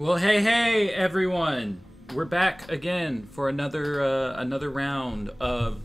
Well, hey, hey, everyone! We're back again for another uh, another round of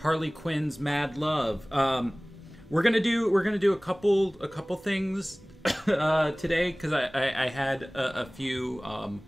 Harley Quinn's Mad Love. Um, we're gonna do we're gonna do a couple a couple things uh, today because I, I, I had a, a few um,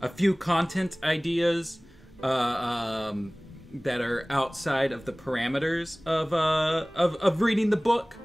a few content ideas uh, um, that are outside of the parameters of uh, of, of reading the book.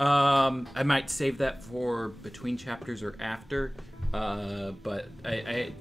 Um, I might save that for between chapters or after. Uh, but I, I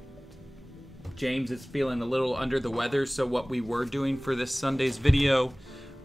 James is feeling a little under the weather, so what we were doing for this Sunday's video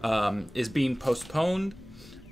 um, is being postponed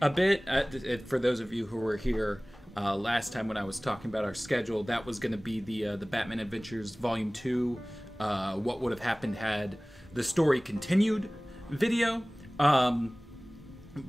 a bit. Uh, for those of you who were here uh, last time when I was talking about our schedule, that was going to be the uh, the Batman Adventures Volume Two. Uh, what would have happened had the story continued? Video. Um,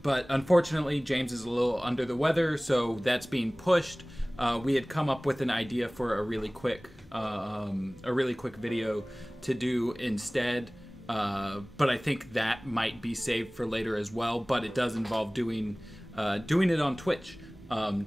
but unfortunately, James is a little under the weather, so that's being pushed. Uh, we had come up with an idea for a really quick, uh, um, a really quick video to do instead. Uh, but I think that might be saved for later as well. But it does involve doing, uh, doing it on Twitch, um,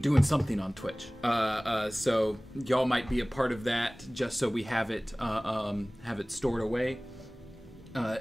doing something on Twitch. Uh, uh, so y'all might be a part of that, just so we have it, uh, um, have it stored away.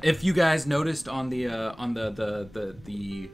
If you guys noticed on the on the the the the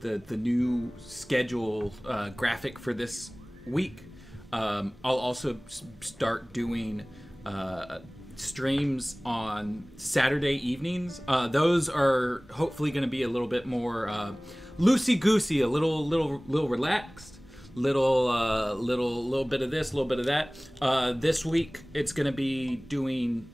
the, the new schedule uh, graphic for this week, um, I'll also s- start doing uh, streams on Saturday evenings. Uh, those are hopefully going to be a little bit more uh, loosey goosey, a little little little relaxed little uh, little little bit of this, a little bit of that. Uh, this week it's going to be doing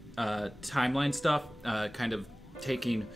uh, timeline stuff, uh, kind of taking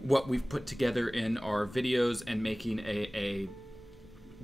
what we've put together in our videos and making a, a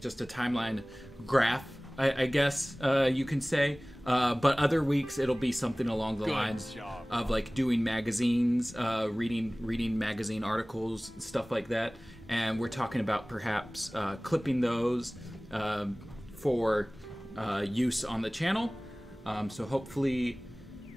just a timeline graph, I, I guess uh, you can say. Uh, but other weeks it'll be something along the Good lines job. of like doing magazines, uh, reading reading magazine articles, stuff like that. And we're talking about perhaps uh, clipping those um, for uh, use on the channel. Um, so hopefully,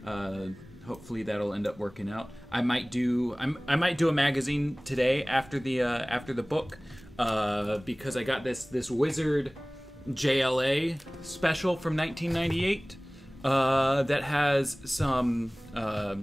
uh, hopefully that'll end up working out. I might do I'm, I might do a magazine today after the uh, after the book uh, because I got this this wizard JLA special from 1998 uh, that has some uh,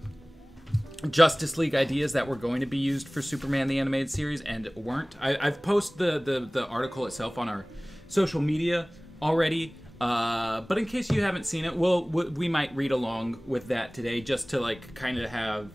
Justice League ideas that were going to be used for Superman the animated series and weren't. I, I've posted the, the the article itself on our social media already. Uh, but in case you haven't seen it, we'll, we, we might read along with that today, just to like kind of have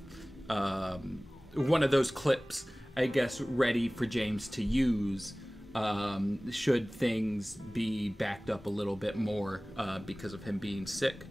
um, one of those clips, I guess, ready for James to use. Um, should things be backed up a little bit more uh, because of him being sick.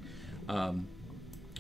Um,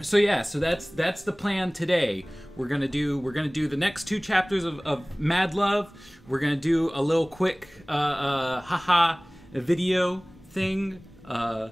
so yeah so that's that's the plan today we're gonna do we're gonna do the next two chapters of, of mad love we're gonna do a little quick uh, uh haha video thing uh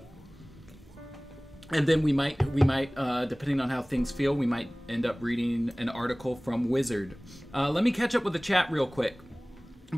and then we might we might uh, depending on how things feel we might end up reading an article from wizard uh, let me catch up with the chat real quick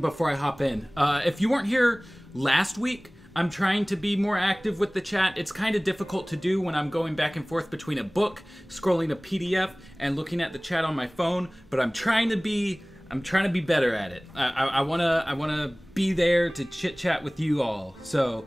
before I hop in. Uh, if you weren't here last week, I'm trying to be more active with the chat. It's kind of difficult to do when I'm going back and forth between a book, scrolling a PDF, and looking at the chat on my phone. But I'm trying to be I'm trying to be better at it. I, I, I wanna I wanna be there to chit chat with you all. So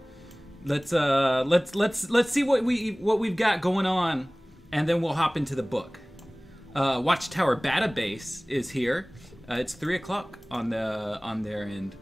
let's uh let's let's let's see what we what we've got going on, and then we'll hop into the book. Uh, Watchtower Database is here. Uh, it's three o'clock on the on their end.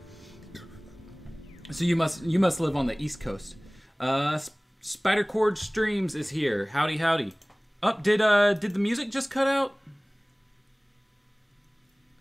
So you must you must live on the East Coast. Uh, Sp- Spider Cord Streams is here. Howdy, howdy. Up, did uh did the music just cut out?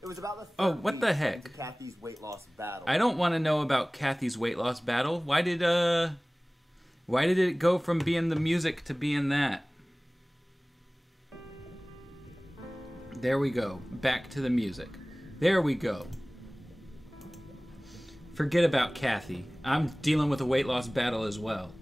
It was about the Oh, what the heck? Kathy's weight loss battle. I don't want to know about Kathy's weight loss battle. Why did uh why did it go from being the music to being that? There we go. Back to the music. There we go. Forget about Kathy. I'm dealing with a weight loss battle as well.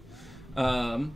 Um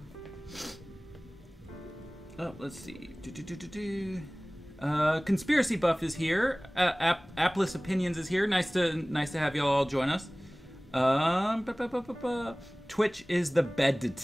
Oh, let's see. Do, do, do. Uh, Conspiracy Buff is here. Uh, Ap- Opinions is here. Nice to nice to have y'all all join us. Um, ba- ba- ba-. Twitch is the bed.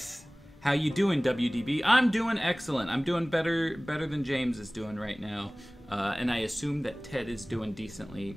How you doing, WDB? I'm doing excellent. I'm doing better better than James is doing right now, uh, and I assume that Ted is doing decently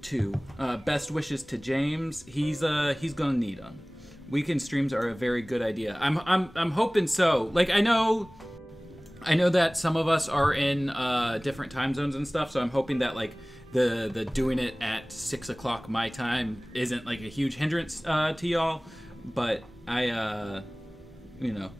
too. Uh, best wishes to James. He's uh he's gonna need them. Weekend streams are a very good idea. I'm I'm I'm hoping so. Like I know I know that some of us are in uh, different time zones and stuff, so I'm hoping that like the the doing it at six o'clock my time isn't like a huge hindrance uh, to y'all. But I, uh, you know,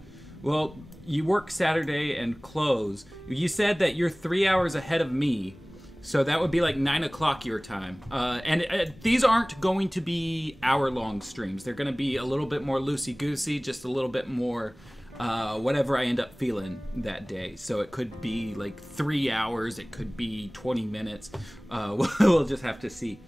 well, you work Saturday and close. You said that you're three hours ahead of me, so that would be like nine o'clock your time. Uh, and uh, these aren't going to be hour long streams. They're going to be a little bit more loosey goosey, just a little bit more uh, whatever I end up feeling that day. So it could be like three hours, it could be 20 minutes. Uh, we'll just have to see.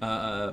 Uh,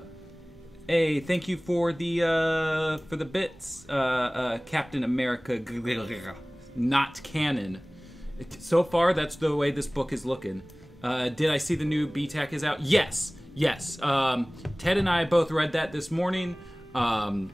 hey, thank you for the uh, for the bits, uh, uh, Captain America. Not canon. So far, that's the way this book is looking. Did I see the new BTAC is out? Yes, yes. Um, Ted and I both read that this morning. Um,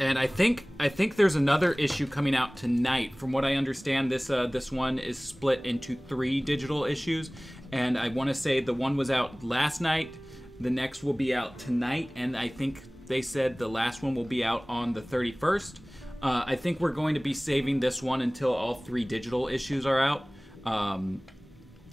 and I think I think there's another issue coming out tonight. From what I understand, this uh, this one is split into three digital issues, and I want to say the one was out last night. The next will be out tonight, and I think they said the last one will be out on the 31st. Uh, I think we're going to be saving this one until all three digital issues are out. Um,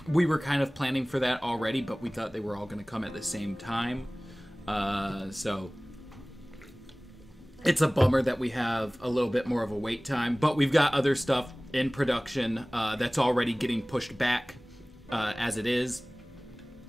we were kind of planning for that already, but we thought they were all going to come at the same time. Uh, so it's a bummer that we have a little bit more of a wait time, but we've got other stuff in production uh, that's already getting pushed back uh, as it is.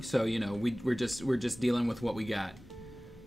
So you know, we, we're just we're just dealing with what we got.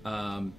Um,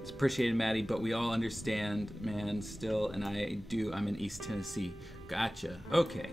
it's appreciated, Maddie, but we all understand, man. Still, and I do. I'm in East Tennessee. Gotcha. Okay.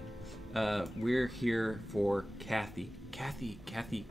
Uh, we're here for Kathy. Kathy. Kathy.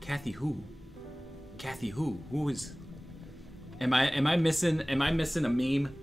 Kathy. Who? Kathy. Who? Who is? Am I am I missing am I missing a meme?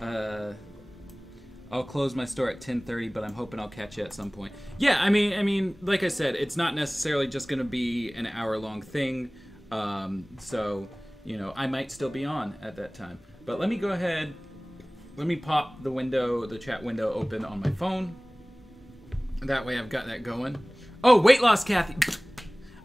Uh, I'll close my store at 10:30, but I'm hoping I'll catch you at some point. Yeah, I mean, I mean, like I said, it's not necessarily just going to be an hour-long thing. Um, so, you know, I might still be on at that time. But let me go ahead. Let me pop the window, the chat window, open on my phone. That way, I've got that going. Oh, weight loss, Kathy.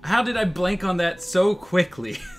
How did I blank on that so quickly?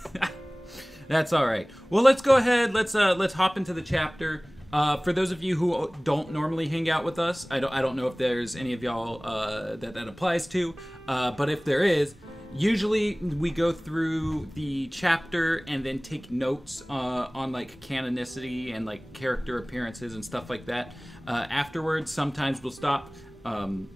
That's all right. Well, let's go ahead. Let's uh, let's hop into the chapter. Uh, for those of you who don't normally hang out with us, I don't I don't know if there's any of y'all uh, that that applies to, uh, but if there is, usually we go through the chapter and then take notes uh, on like canonicity and like character appearances and stuff like that. Uh, afterwards, sometimes we'll stop. Um,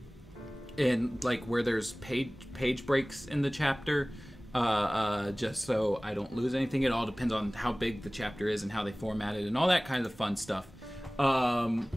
in like where there's page page breaks in the chapter uh, uh, just so I don't lose anything. It all depends on how big the chapter is and how they format it and all that kind of fun stuff. Um,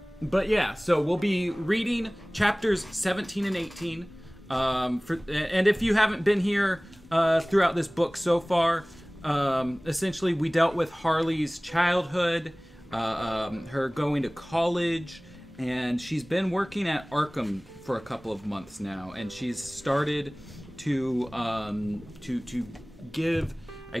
but yeah, so we'll be reading chapters 17 and 18. Um, for, and if you haven't been here uh, throughout this book so far, um, essentially we dealt with Harley's childhood, uh, um, her going to college, and she's been working at Arkham for a couple of months now, and she's started to um, to to give, I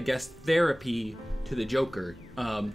guess, therapy to the Joker. Um,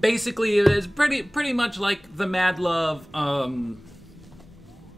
basically, it is pretty pretty much like the Mad Love. Um,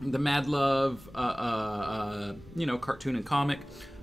the Mad Love, uh, uh, uh, you know, cartoon and comic,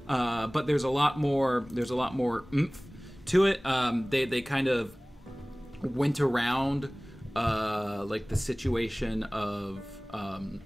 uh, but there's a lot more. There's a lot more oomph to it. Um, they they kind of went around uh, like the situation of um,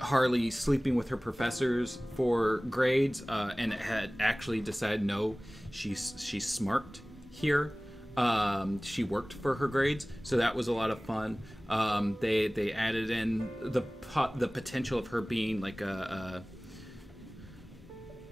Harley sleeping with her professors for grades, uh, and had actually decided no, she's she's smart here. Um, she worked for her grades, so that was a lot of fun. Um, they they added in the the potential of her being like a, a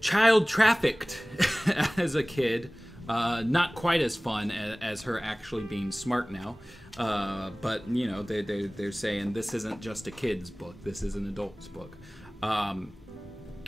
child trafficked as a kid. Uh, not quite as fun as, as, her actually being smart now. Uh, but you know, they, they they're saying this isn't just a kids book. This is an adults book. Um,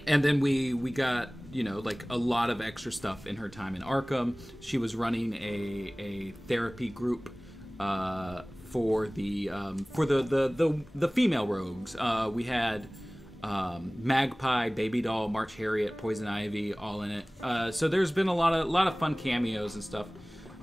and then we we got you know like a lot of extra stuff in her time in Arkham. She was running a a therapy group uh, for the um, for the, the the the female rogues. Uh, we had um, Magpie, Baby Doll, March Harriet, Poison Ivy, all in it. Uh, so there's been a lot of a lot of fun cameos and stuff.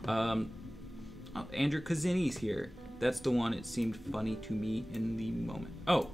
Um, Oh, Andrew Kazini's here. That's the one it seemed funny to me in the moment. Oh.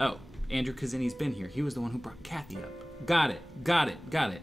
Oh, Andrew Kazini's been here. He was the one who brought Kathy up. Got it. Got it. Got it.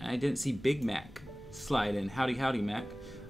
I didn't see Big Mac. slide in. Howdy, howdy, Mac.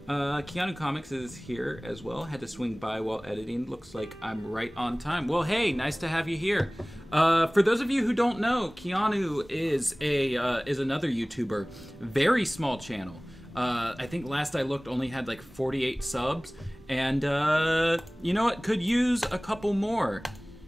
Uh, Keanu Comics is here as well. Had to swing by while editing. Looks like I'm right on time. Well, hey, nice to have you here. Uh, for those of you who don't know, Keanu is a uh, is another YouTuber. Very small channel. Uh, I think last I looked only had like 48 subs, and uh, you know what? Could use a couple more.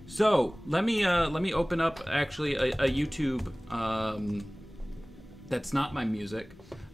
So let me uh, let me open up actually a, a YouTube um, that's not my music,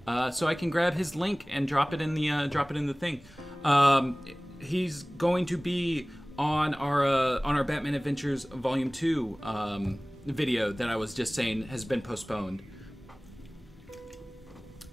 uh, so I can grab his link and drop it in the uh, drop it in the thing. Um, he's going to be on our uh, on our Batman Adventures Volume Two um, video that I was just saying has been postponed,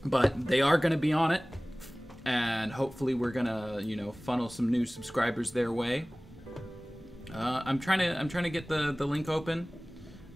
but they are going to be on it, and hopefully we're gonna you know funnel some new subscribers their way. Uh, I'm trying to I'm trying to get the the link open,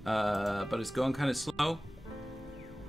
uh, but it's going kind of slow.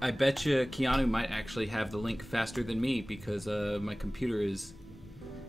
I bet you Keanu might actually have the link faster than me because uh, my computer is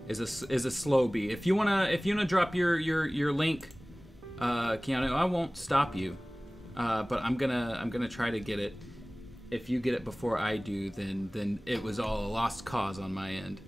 is a is a slow bee. If you wanna if you wanna drop your your your link, uh, Keanu, I won't stop you, uh, but I'm gonna I'm gonna try to get it. If you get it before I do, then then it was all a lost cause on my end.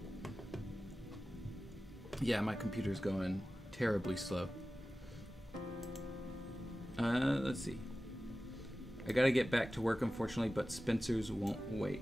Yeah, my computer's going terribly slow. Uh, let's see. I gotta get back to work, unfortunately, but Spencer's won't wait.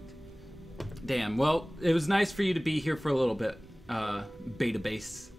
Damn. Well, it was nice for you to be here for a little bit, uh, Beta Base.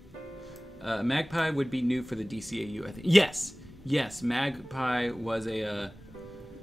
Uh, Magpie would be new for the DCAU, I think. Yes, yes. Magpie was a uh,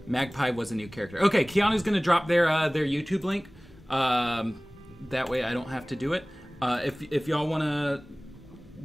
Magpie was a new character. Okay, Keanu's gonna drop their uh, their YouTube link. Um, that way, I don't have to do it. Uh, if if y'all wanna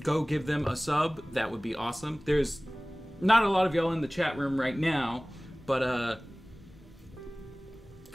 go give them a sub, that would be awesome. There's not a lot of y'all in the chat room right now, but uh,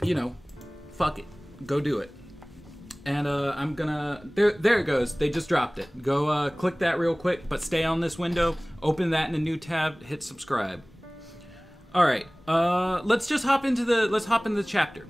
you know, fuck it, go do it. And uh, I'm gonna there. There it goes. They just dropped it. Go uh, click that real quick, but stay on this window. Open that in a new tab. Hit subscribe. All right. Uh, let's just hop into the let's hop into the chapter.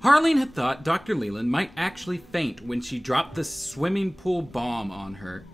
Harleen had thought Dr. Leland might actually faint when she dropped the swimming pool bomb on her.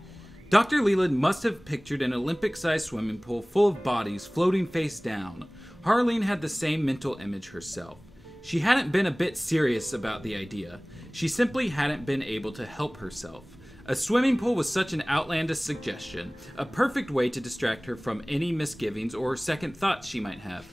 Dr. Leland must have pictured an Olympic sized swimming pool full of bodies floating face down. Harleen had the same mental image herself. She hadn't been a bit serious about the idea. She simply hadn't been able to help herself. A swimming pool was such an outlandish suggestion, a perfect way to distract her from any misgivings or second thoughts she might have.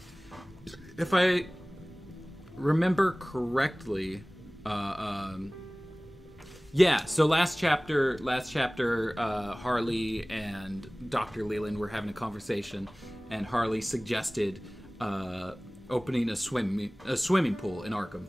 If I remember correctly, uh, um, yeah. So last chapter, last chapter, uh, Harley and Doctor Leland were having a conversation, and Harley suggested uh, opening a swim a swimming pool in Arkham.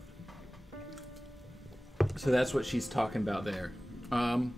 So that's what she's talking about there. Um,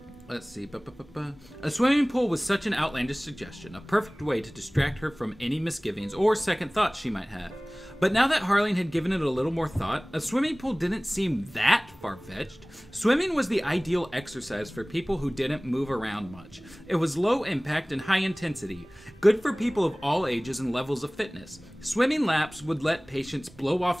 Let's see. Ba-ba-ba-ba. A swimming pool was such an outlandish suggestion, a perfect way to distract her from any misgivings or second thoughts she might have. But now that Harleen had given it a little more thought, a swimming pool didn't seem that far fetched. Swimming was the ideal exercise for people who didn't move around much. It was low impact and high intensity, good for people of all ages and levels of fitness. Swimming laps would let patients blow off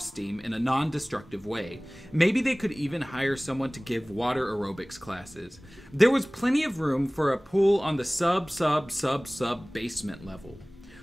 steam in a non destructive way. Maybe they could even hire someone to give water aerobics classes. There was plenty of room for a pool on the sub, sub, sub, sub basement level.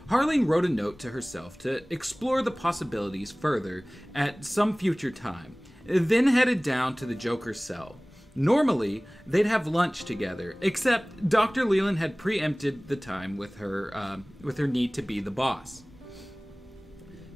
Harleen wrote a note to herself to explore the possibilities further at some future time, then headed down to the Joker's cell. Normally, they'd have lunch together, except Dr. Leland had preempted the time with her, uh, with her need to be the boss.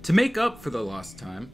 To make up for the lost time,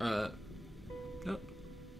uh, oh,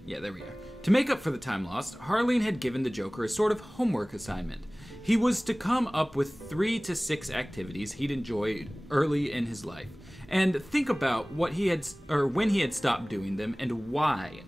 yeah, there we are. To make up for the time lost, Harleen had given the Joker a sort of homework assignment. He was to come up with three to six activities he'd enjoyed early in his life, and think about what he had or when he had stopped doing them and why.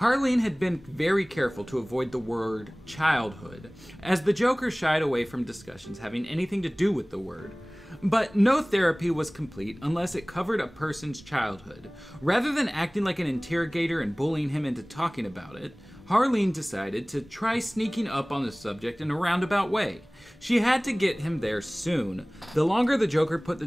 Harleen had been very careful to avoid the word childhood, as the Joker shied away from discussions having anything to do with the word. But no therapy was complete unless it covered a person's childhood. Rather than acting like an interrogator and bullying him into talking about it, Harleen decided to try sneaking up on the subject in a roundabout way. She had to get him there soon. The longer the Joker put the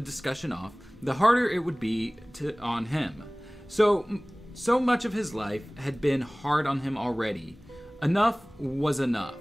discussion off, the harder it would be to, on him. So, so much of his life had been hard on him already. Enough was enough.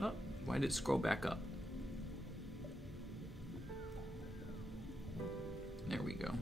Oh, why did it scroll back up? There we go.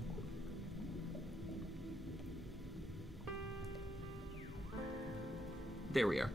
There we are.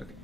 Okay.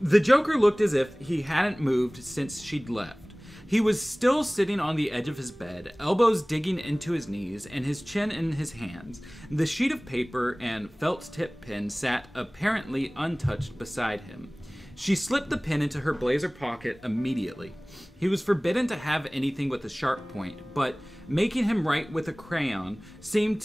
The Joker looked as if he hadn't moved since she'd left. He was still sitting on the edge of his bed, elbows digging into his knees and his chin in his hands. The sheet of paper and felt tip pen sat apparently untouched beside him. She slipped the pen into her blazer pocket immediately. He was forbidden to have anything with a sharp point, but making him write with a crayon seemed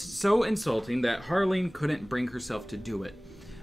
so insulting that Harleen couldn't bring herself to do it.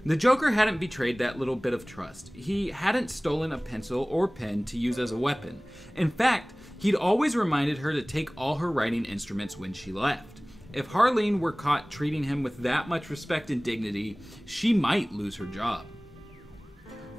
The Joker hadn't betrayed that little bit of trust. He hadn't stolen a pencil or pen to use as a weapon. In fact, he'd always reminded her to take all her writing instruments when she left. If Harleen were caught treating him with that much respect and dignity, she might lose her job.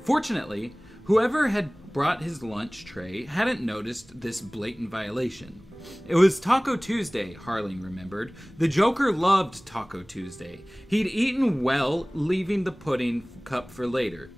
Fortunately, whoever had brought his lunch tray hadn't noticed this blatant violation. It was Taco Tuesday, Harleen remembered. The Joker loved Taco Tuesday. He'd eaten well, leaving the pudding cup for later.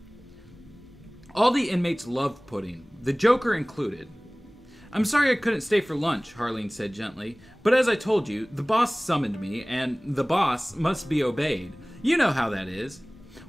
All the inmates loved pudding, the Joker included. I'm sorry I couldn't stay for lunch, Harleen said gently, but as I told you, the boss summoned me, and the boss must be obeyed. You know how that is.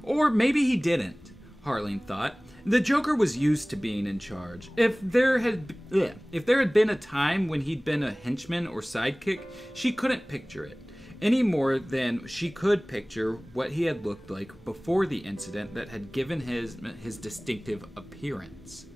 Or maybe he didn't, Harleen thought. The Joker was used to being in charge. If there had ugh, if there had been a time when he'd been a henchman or sidekick, she couldn't picture it any more than she could picture what he had looked like before the incident that had given his his distinctive appearance.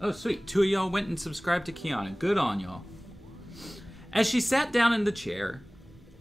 Oh, sweet. Two of y'all went and subscribed to Kiana. Good on y'all. As she sat down in the chair,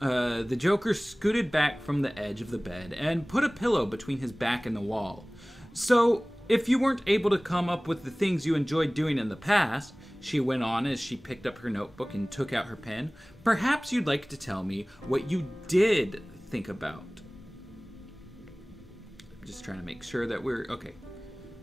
uh, the Joker scooted back from the edge of the bed and put a pillow between his back and the wall. So, if you weren't able to come up with the things you enjoyed doing in the past, she went on as she picked up her notebook and took out her pen, perhaps you'd like to tell me what you did think about. I'm just trying to make sure that we're okay.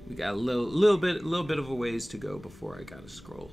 We got a little, little bit, little bit of a ways to go before I gotta scroll.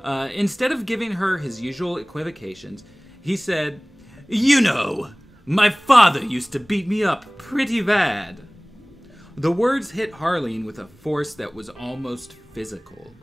Uh, instead of giving her his usual equivocations, he said, "You know, my father used to beat me up pretty bad." The words hit Harleen with a force that was almost physical.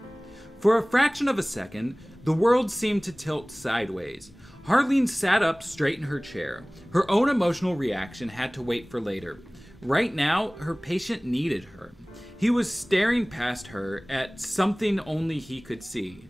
For a fraction of a second, the world seemed to tilt sideways. Harleen sat up straight in her chair. Her own emotional reaction had to wait for later. Right now, her patient needed her. He was staring past her at something only he could see.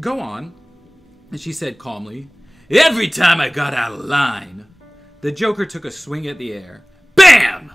Go on, she said calmly. Every time I got out of line, the Joker took a swing at the air. Bam!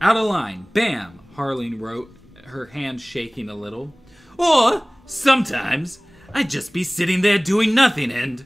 Out of line. Bam! Harleen wrote, her hand shaking a little. Or, sometimes, I'd just be sitting there doing nothing and.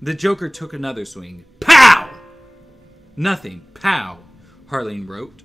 The Joker took another swing. Pow! Nothing. Pow! Harleen wrote.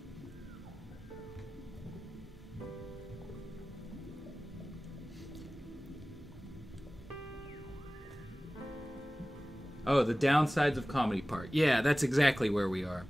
Oh, the downsides of comedy part. Yeah, that's exactly where we are.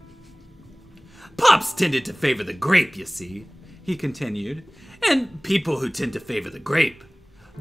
Pops tended to favor the grape, you see, he continued, and people who tend to favor the grape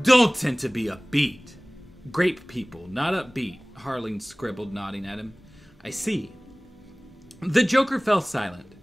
don't tend to be upbeat. Grape people, not upbeat, Harleen scribbled, nodding at him. I see. The Joker fell silent.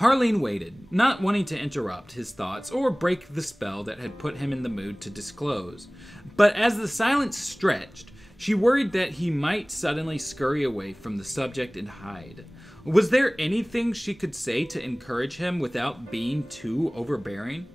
Harleen waited, not wanting to interrupt his thoughts or break the spell that had put him in the mood to disclose. But as the silence stretched, she worried that he might suddenly scurry away from the subject and hide. Was there anything she could say to encourage him without being too overbearing?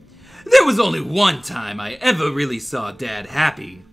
There was only one time I ever really saw Dad happy,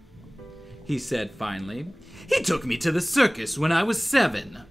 he said finally. He took me to the circus when I was seven.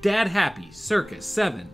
Dad happy, circus, seven,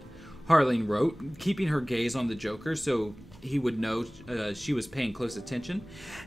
Harleen wrote, keeping her gaze on the Joker so he would know uh, she was paying close attention.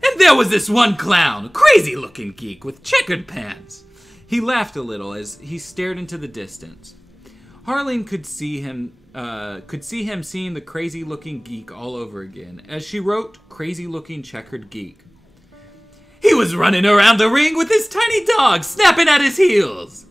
And there was this one clown, crazy looking geek with checkered pants. He laughed a little as he stared into the distance. Harleen could see him uh, could see him seeing the crazy looking geek all over again, as she wrote crazy looking checkered geek. He was running around the ring with his tiny dog snapping at his heels.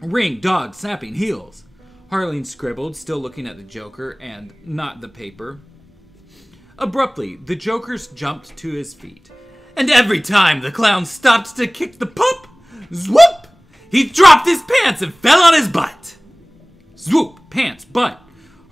Ring, dog, snapping heels. Harleen scribbled, still looking at the Joker and not the paper. Abruptly, the Joker jumped to his feet. And every time the clown stopped to kick the pup, swoop! He dropped his pants and fell on his butt. Swoop, pants, butt.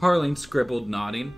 Harleen scribbled, nodding.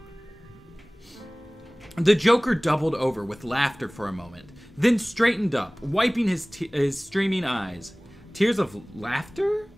The Joker doubled over with laughter for a moment. then straightened up, wiping his, his streaming eyes. Tears of laughter?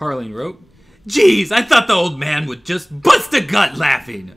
Harleen wrote. Geez, I thought the old man would just bust a gut laughing.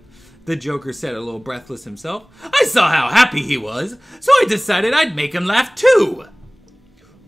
The Joker said a little breathless himself. I saw how happy he was, so I decided I'd make him laugh too.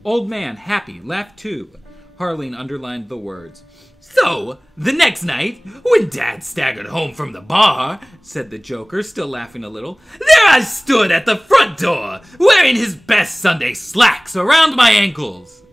Old man, happy, laughed too. Harleen underlined the words. So, the next night, when Dad staggered home from the bar, said the Joker, still laughing a little, there I stood at the front door, wearing his best Sunday slacks around my ankles.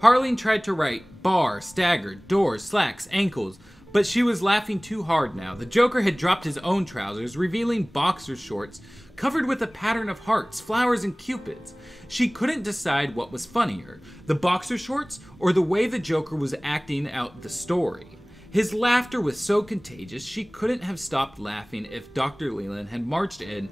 Harleen tried to write bar, staggered, door, slacks, ankles, but she was laughing too hard now. The Joker had dropped his own trousers, revealing boxer shorts covered with a pattern of hearts, flowers, and cupids. She couldn't decide what was funnier the boxer shorts or the way the Joker was acting out the story. His laughter was so contagious she couldn't have stopped laughing if Dr. Leland had marched in,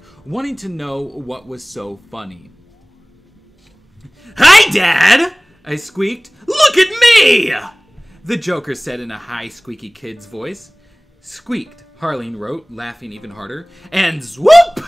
wanting to know what was so funny. Hi, Dad! I squeaked. Look at me! The Joker said in a high, squeaky kid's voice. Squeaked, Harleen wrote, laughing even harder. And swoop!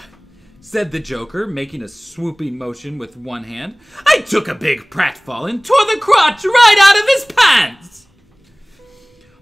said the Joker, making a swooping motion with one hand. I took a big pratfall and tore the crotch right out of his pants!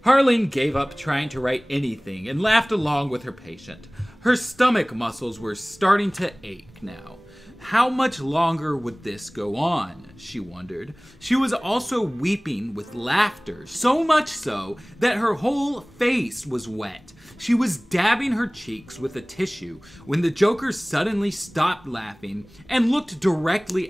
Harleen gave up trying to write anything and laughed along with her patient. Her stomach muscles were starting to ache now. How much longer would this go on? She wondered. She was also weeping with laughter, so much so that her whole face was wet. She was dabbing her cheeks with a tissue when the Joker suddenly stopped laughing and looked directly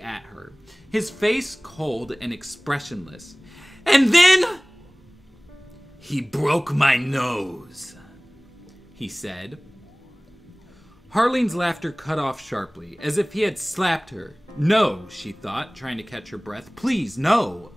at her, his face cold and expressionless. And then. He broke my nose, he said. Harleen's laughter cut off sharply, as if he had slapped her. No, she thought, trying to catch her breath. Please, no.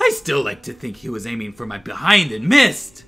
I still like to think he was aiming for my behind and missed,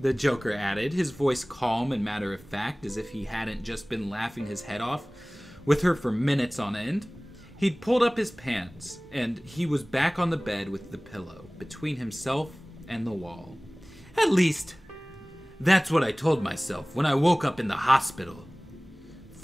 the Joker added, his voice calm and matter of fact, as if he hadn't just been laughing his head off with her for minutes on end. He'd pulled up his pants, and he was back on the bed with the pillow between himself and the wall. At least, that's what I told myself when I woke up in the hospital.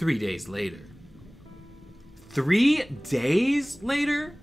Three days later. Three days later?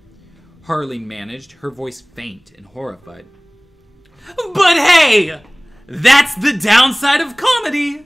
Harleen managed, her voice faint and horrified. But hey! That's the downside of comedy!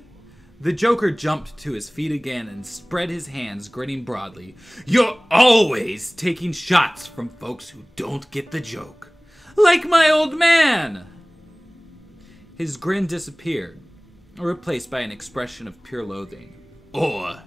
The Joker jumped to his feet again and spread his hands, grinning broadly. You're always taking shots from folks who don't get the joke. Like my old man! His grin disappeared, replaced by an expression of pure loathing. Or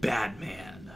Batman.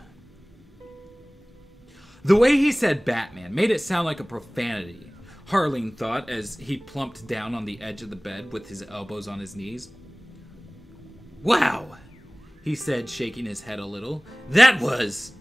The way he said Batman made it sound like a profanity, Harleen thought as he plumped down on the edge of the bed with his elbows on his knees. Wow, he said, shaking his head a little. That was.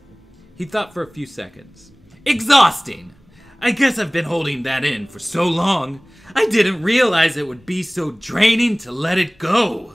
He thought for a few seconds. Exhausting! I guess I've been holding that in for so long. I didn't realize it would be so draining to let it go.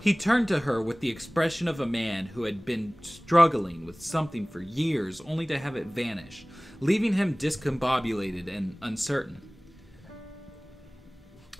He turned to her with the expression of a man who had been struggling with something for years only to have it vanish, leaving him discombobulated and uncertain.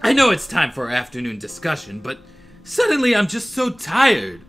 I know it's time for our afternoon discussion, but suddenly I'm just so tired.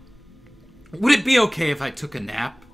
Would it be okay if I took a nap?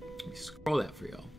Let me scroll that for y'all.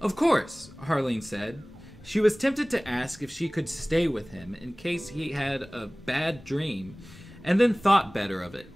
Of course, Harleen said. She was tempted to ask if she could stay with him in case he had a bad dream, and then thought better of it.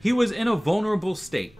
He was in a vulnerable state.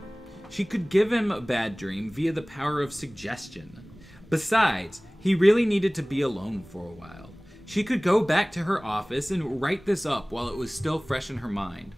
She could give him a bad dream via the power of suggestion. Besides, he really needed to be alone for a while. She could go back to her office and write this up while it was still fresh in her mind.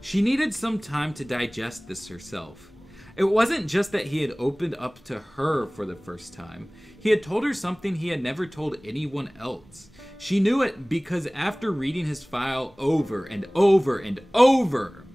She needed some time to digest this herself. It wasn't just that he had opened up to her for the first time, he had told her something he had never told anyone else. She knew it because after reading his file over and over and over,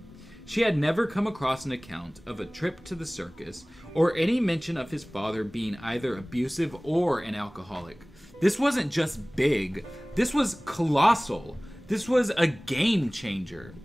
she had never come across an account of a trip to the circus or any mention of his father being either abusive or an alcoholic. This wasn't just big, this was colossal. This was a game changer.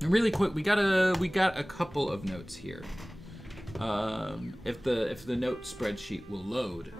And really quick, we got a we got a couple of notes here. Um, if the if the note spreadsheet will load.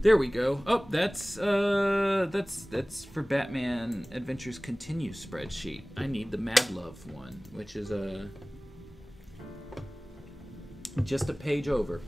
There we go. Oh, that's uh that's that's for Batman Adventures Continue spreadsheet. I need the Mad Love one, which is a uh, just a page over.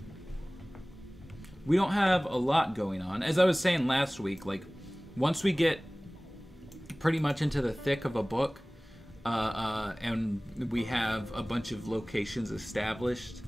We don't have a lot going on. As I was saying last week, like once we get pretty much into the thick of a book, uh, uh, and we have a bunch of locations established,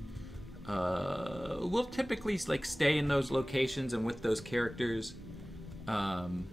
uh, we'll typically like stay in those locations and with those characters um,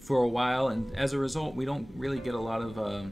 for a while, and as a result, we don't really get a lot of uh,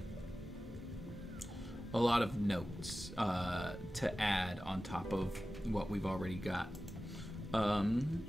a lot of notes uh, to add on top of what we've already got. Um,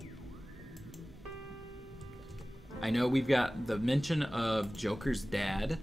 I know we've got the mention of Joker's dad.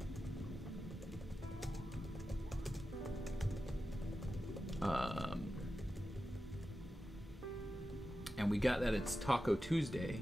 We got that it's Taco Tuesday.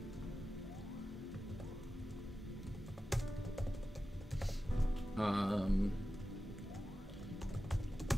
Um,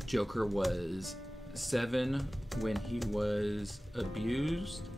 Joker was seven when he was abused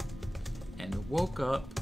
and woke up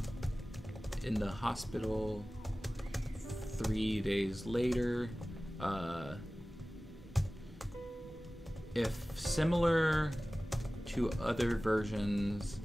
in the hospital three days later. Uh, if similar to other versions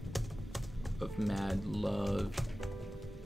of Mad Love,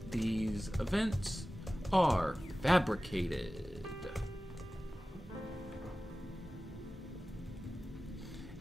these events are fabricated.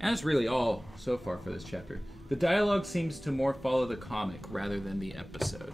And that's really all so far for this chapter. The dialogue seems to more follow the comic rather than the episode.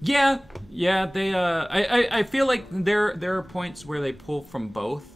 Yeah, yeah, they. Uh, I, I, I feel like there there are points where they pull from both.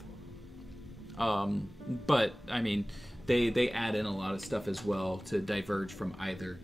Um, but I mean, they they add in a lot of stuff as well to diverge from either.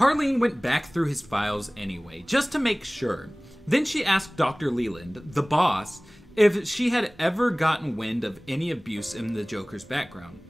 Harleen went back through his files anyway, just to make sure. Then she asked Dr. Leland, the boss, if she had ever gotten wind of any abuse in the Joker's background.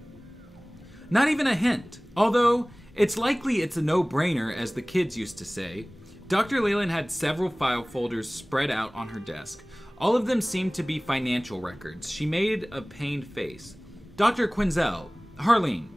Not even a hint, although it's likely it's a no brainer, as the kids used to say. Dr. Leland had several file folders spread out on her desk. All of them seemed to be financial records. She made a pained face. Dr. Quinzel, Harleen,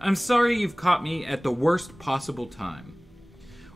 I'm sorry you've caught me at the worst possible time.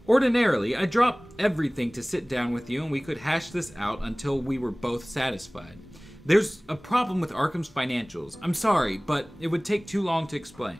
Ordinarily, I'd drop everything to sit down with you and we could hash this out until we were both satisfied. There's a problem with Arkham's financials. I'm sorry, but it would take too long to explain.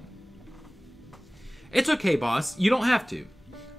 It's okay, boss. You don't have to,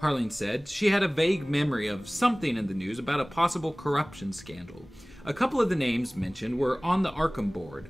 Harleen said. She had a vague memory of something in the news about a possible corruption scandal. A couple of the names mentioned were on the Arkham board.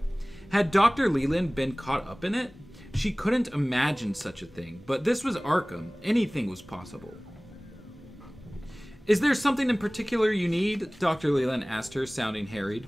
Had Dr. Leland been caught up in it? She couldn't imagine such a thing, but this was Arkham. Anything was possible. Is there something in particular you need? Dr. Leland asked her, sounding harried.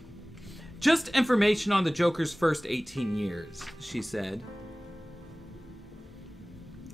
Just information on the Joker's first 18 years, she said.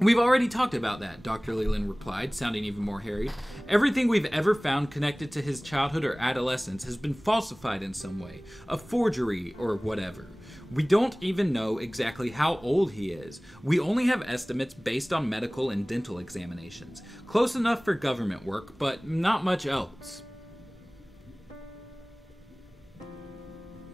We've already talked about that, Dr. Leland replied, sounding even more harried. Everything we've ever found connected to his childhood or adolescence has been falsified in some way, a forgery or whatever. We don't even know exactly how old he is. We only have estimates based on medical and dental examinations. Close enough for government work, but not much else.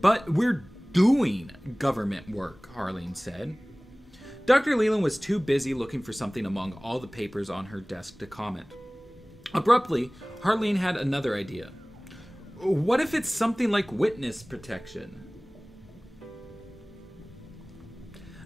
But we're doing government work, Harleen said. Dr. Leland was too busy looking for something among all the papers on her desk to comment. Abruptly, Harleen had another idea. What if it's something like witness protection?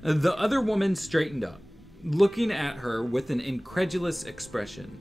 The other woman straightened up, looking at her with an incredulous expression.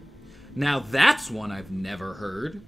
Now that's one I've never heard.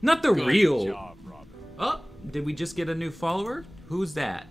Not the Good real. job, Oh, did we just get a new follower? Who's that?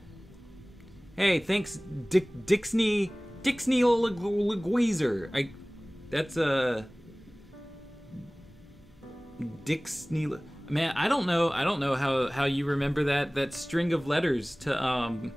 Hey, thanks, Dick Dixney Dixney Leguizer. I, that's a Dixney. Man, I don't know. I don't know how how you remember that that string of letters to um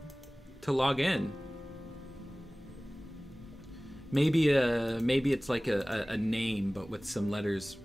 to log in. Maybe uh maybe it's like a, a, a name but with some letters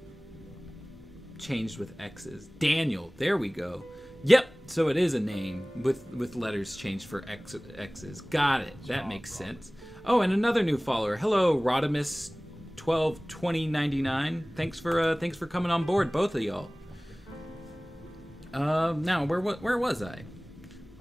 changed with X's. Daniel, there we go. Yep, so it is a name with with letters changed for X, X's. Got it. That makes sense. Oh, and another new follower. Hello, Rodimus. 12 20 99 thanks for uh thanks for coming on board both of y'all um now where where was i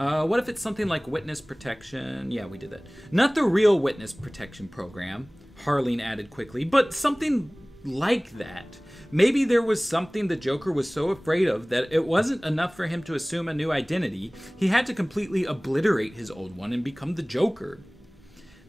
Uh, what if it's something like witness protection? Yeah, we did that. Not the real witness protection program, Harleen added quickly, but something like that. Maybe there was something the Joker was so afraid of that it wasn't enough for him to assume a new identity. He had to completely obliterate his old one and become the Joker.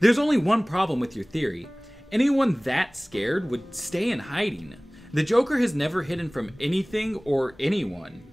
There's only one problem with your theory. Anyone that scared would stay in hiding. The Joker has never hidden from anything or anyone.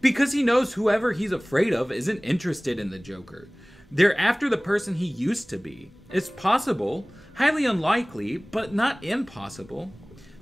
Because he knows whoever he's afraid of isn't interested in the Joker. They're after the person he used to be. It's possible, highly unlikely, but not impossible.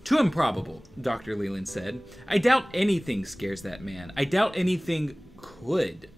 Too improbable, Dr. Leland said. I doubt anything scares that man. I doubt anything could.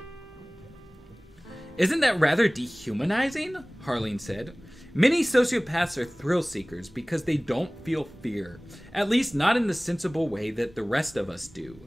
Isn't that rather dehumanizing? Harleen said. Many sociopaths are thrill seekers because they don't feel fear, at least not in the sensible way that the rest of us do.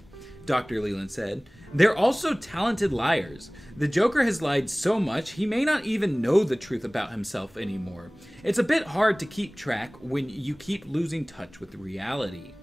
Dr. Leland said. They're also talented liars. The Joker has lied so much he may not even know the truth about himself anymore. It's a bit hard to keep track when you keep losing touch with reality.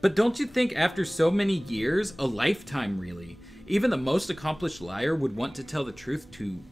But don't you think after so many years, a lifetime really, even the most accomplished liar would want to tell the truth to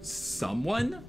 someone?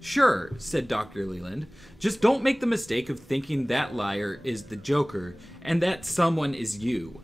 Sure, said Dr. Leland. Just don't make the mistake of thinking that liar is the Joker and that someone is you.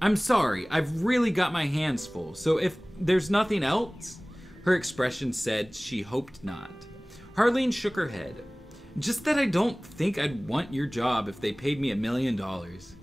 I'm sorry, I've really got my hands full, so if there's nothing else. Her expression said she hoped not. Harleen shook her head. Just that I don't think I'd want your job if they paid me a million dollars.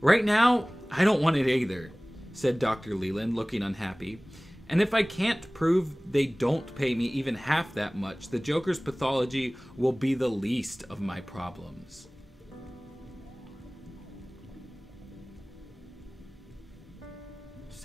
Right now, I don't want it either, said Dr. Leland, looking unhappy. And if I can't prove they don't pay me even half that much, the Joker's pathology will be the least of my problems.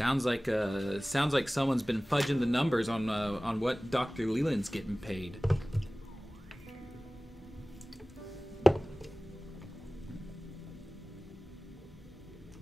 Sounds like uh, sounds like someone's been fudging the numbers on uh, on what Dr. Leland's getting paid.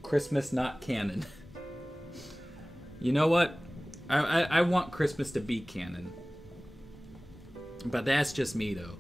Christmas not canon. you know what? I, I, I want Christmas to be canon. But that's just me, though.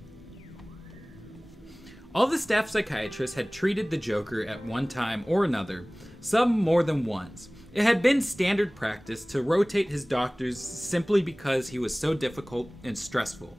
All the staff psychiatrists had treated the Joker at one time or another, some more than once. It had been standard practice to rotate his doctors simply because he was so difficult and stressful.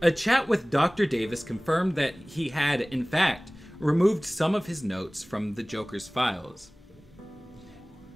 A chat with Dr. Davis confirmed that he had, in fact, removed some of his notes from the Joker's files.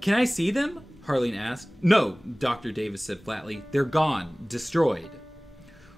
Can I see them? Harleen asked. No, Dr. Davis said flatly. They're gone, destroyed.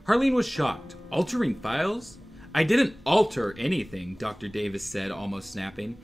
Harleen was shocked. Altering files? I didn't alter anything, Dr. Davis said, almost snapping.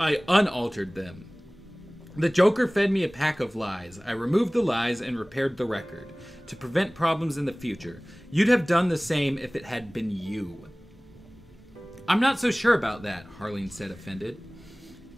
I unaltered them. The Joker fed me a pack of lies. I removed the lies and repaired the record to prevent problems in the future. You'd have done the same if it had been you. I'm not so sure about that, Harleen said, offended.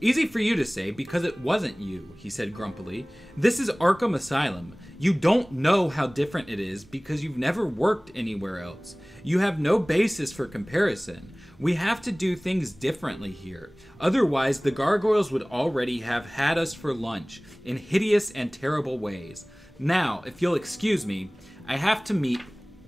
Easy for you to say because it wasn't you, he said grumpily. This is Arkham Asylum. You don't know how different it is because you've never worked anywhere else. You have no basis for comparison. We have to do things differently here. Otherwise, the gargoyles would already have had us for lunch in hideous and terrible ways. Now, if you'll excuse me, I have to meet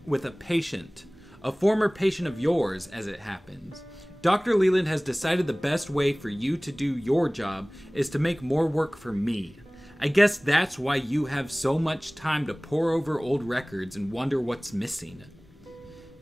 with a patient, a former patient of yours, as it happens. Dr. Leland has decided the best way for you to do your job is to make more work for me. I guess that's why you have so much time to pore over old records and wonder what's missing.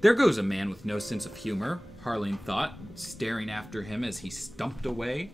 There goes a man with no sense of humor, Harleen thought, staring after him as he stumped away.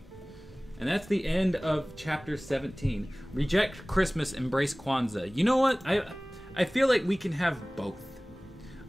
And that's the end of chapter 17. Reject Christmas, embrace Kwanzaa. You know what? I I feel like we can have both.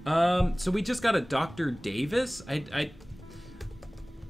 Um, so we just got a Dr. Davis. I, I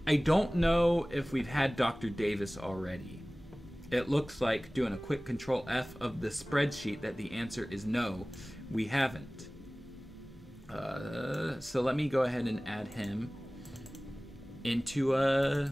I don't know if we've had Dr. Davis already. It looks like doing a quick control F of the spreadsheet that the answer is no, we haven't. Uh, so let me go ahead and add him into uh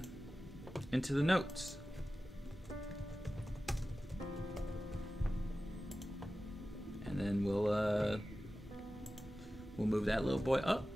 into the notes. And then we'll uh we'll move that little boy up.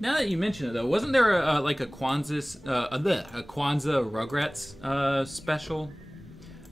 Now that you mention it, though, wasn't there a, like a Kwanzaa, uh, a, a Kwanzaa Rugrats uh, special?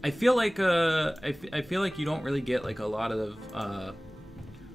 I feel like uh, I, f- I feel like you don't really get like a lot of uh,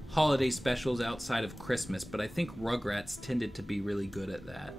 holiday specials outside of Christmas, but I think Rugrats tended to be really good at that.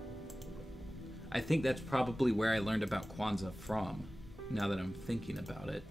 I think that's probably where I learned about Kwanzaa from. Now that I'm thinking about it.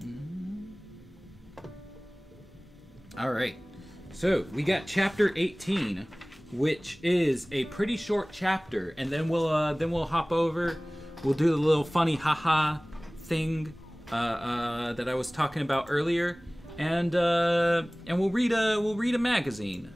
Mm. All right. So we got chapter 18, which is a pretty short chapter, and then we'll uh, then we'll hop over. We'll do the little funny haha thing uh, uh, that I was talking about earlier, and uh, and we'll read a we'll read a magazine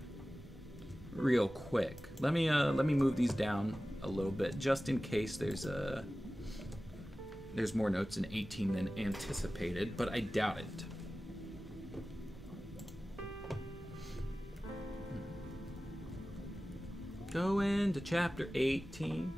real quick. Let me uh, let me move these down a little bit just in case there's a there's more notes in 18 than anticipated, but I doubt it. Go into chapter 18.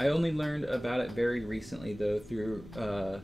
I only learned about it very recently, though, through uh,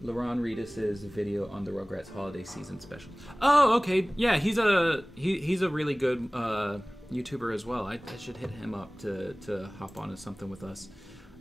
Laron Reedus's video on the Rugrats Holiday Season Special. Oh, okay, yeah, he's a he, he's a really good uh, YouTuber as well. I, I should hit him up to, to hop on to something with us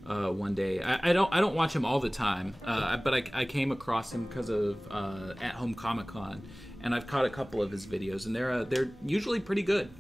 uh, one day. I, I don't I don't watch him all the time, uh, but I, I came across him because of uh, At Home Comic Con, and I've caught a couple of his videos, and they're uh, they're usually pretty good.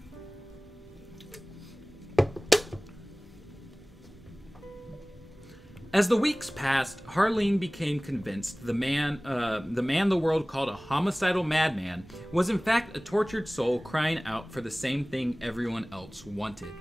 As the weeks passed, Harleen became convinced the man, uh, the man the world called a homicidal madman, was in fact a tortured soul crying out for the same thing everyone else wanted: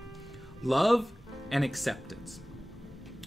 love and acceptance.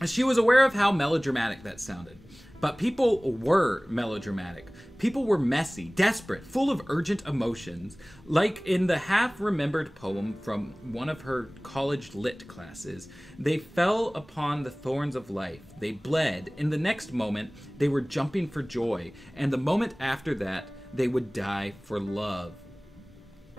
She was aware of how melodramatic that sounded, but people were melodramatic. People were messy, desperate, full of urgent emotions. Like in the half remembered poem from one of her college lit classes, they fell upon the thorns of life. They bled. In the next moment, they were jumping for joy. And the moment after that, they would die for love.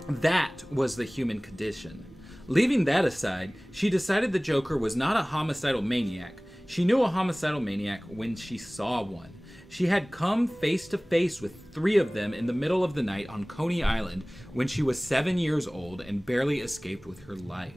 That was the human condition. Leaving that aside, she decided the Joker was not a homicidal maniac. She knew a homicidal maniac when she saw one. She had come face to face with three of them in the middle of the night on Coney Island when she was seven years old and barely escaped with her life.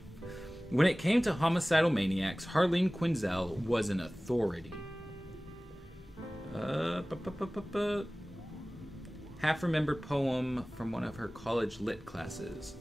When it came to homicidal maniacs, Harleen Quinzel was an authority. Uh, half remembered poem from one of her college lit classes.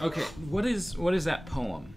Okay, what is what is that poem?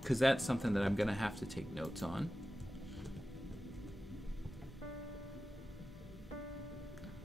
Because that's something that I'm gonna have to take notes on.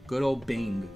Good old Bing.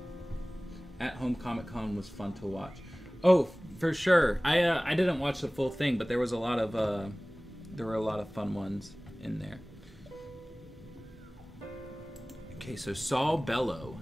At Home Comic Con was fun to watch. Oh, for sure. I uh, I didn't watch the full thing, but there was a lot of uh, there were a lot of fun ones in there. Okay, so Saul Bellow.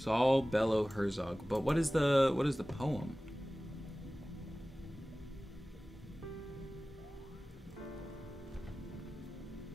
Saul Bellow Herzog. But what is the what is the poem?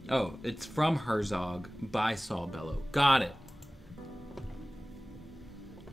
Oh, it's from Herzog by Saul Bellow. Got it.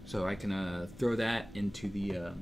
So I can uh, throw that into the uh,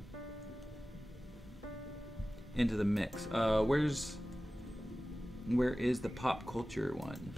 into the mix. Uh, where's where is the pop culture one?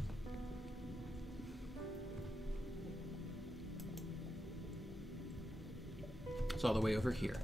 It's all the way over here.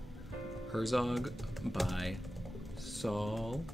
Herzog by Saul.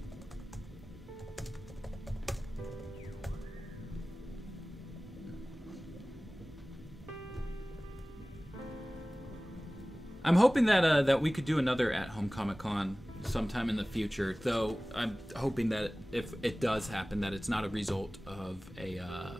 I'm hoping that uh, that we could do another at home Comic Con sometime in the future. Though I'm hoping that if it does happen, that it's not a result of a uh,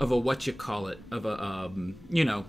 of a what you call it of a um, you know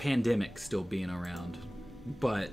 pandemic still being around. But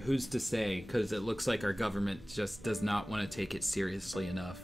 who's to say? Because it looks like our government just does not want to take it seriously enough.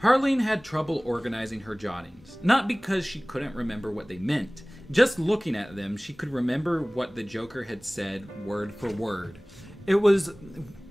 Harleen had trouble organizing her jottings, not because she couldn't remember what they meant. Just looking at them, she could remember what the Joker had said word for word. It was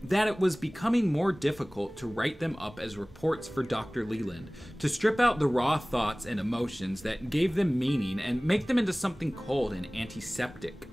that it was becoming more difficult to write them up as reports for Dr. Leland, to strip out the raw thoughts and emotions that gave them meaning and make them into something cold and antiseptic.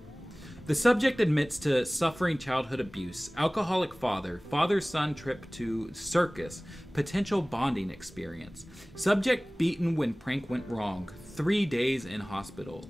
The subject admits to suffering childhood abuse, alcoholic father, father son trip to circus, potential bonding experience. Subject beaten when prank went wrong, three days in hospital.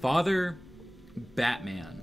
Father, Batman.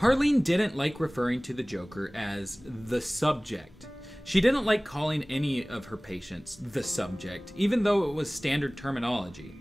Harleen didn't like referring to the Joker as the subject. She didn't like calling any of her patients the subject, even though it was standard terminology.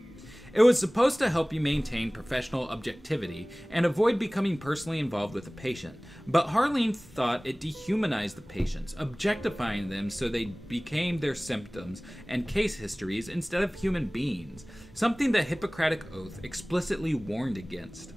It was supposed to help you maintain professional objectivity and avoid becoming personally involved with a patient, but Harleen thought it dehumanized the patients, objectifying them so they became their symptoms and case histories instead of human beings, something the Hippocratic Oath explicitly warned against.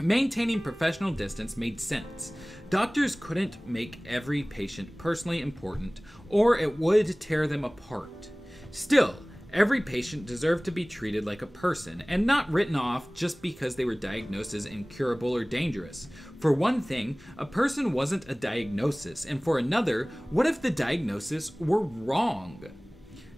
Maintaining professional distance made sense. Doctors couldn't make every patient personally important, or it would tear them apart. Still, every patient deserved to be treated like a person and not written off just because they were diagnosed as incurable or dangerous. For one thing, a person wasn't a diagnosis, and for another, what if the diagnosis were wrong?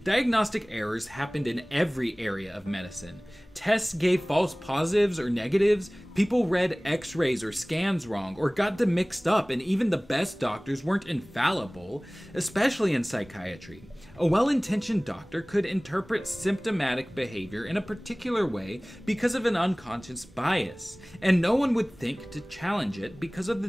Diagnostic errors happened in every area of medicine. Tests gave false positives or negatives, people read x rays or scans wrong, or got them mixed up, and even the best doctors weren't infallible, especially in psychiatry. A well intentioned doctor could interpret symptomatic behavior in a particular way because of an unconscious bias, and no one would think to challenge it because of the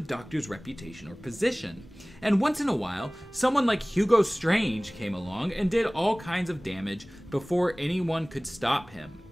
doctor's reputation or position. And once in a while, someone like Hugo Strange came along and did all kinds of damage before anyone could stop him.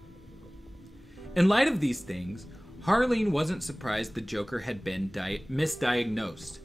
In light of these things, Harleen wasn't surprised the Joker had been di- misdiagnosed.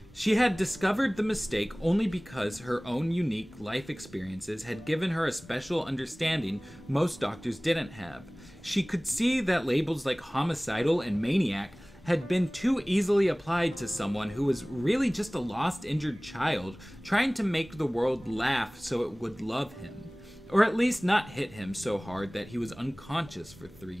She had discovered the mistake only because her own unique life experiences had given her a special understanding most doctors didn't have. She could see that labels like homicidal and maniac had been too easily applied to someone who was really just a lost, injured child trying to make the world laugh so it would love him. Or at least not hit him so hard that he was unconscious for three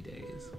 days.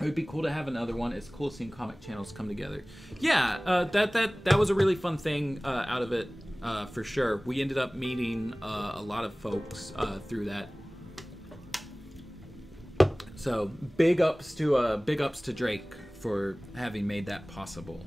It would be cool to have another one. It's cool seeing comic channels come together. Yeah, uh, that that that was a really fun thing uh, out of it uh, for sure. We ended up meeting uh, a lot of folks uh, through that. So big ups to uh, big ups to Drake for having made that possible.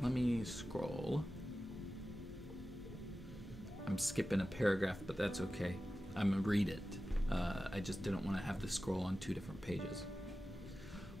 Let me scroll. I'm skipping a paragraph, but that's okay. I'm gonna read it. Uh, I just didn't want to have to scroll on two different pages.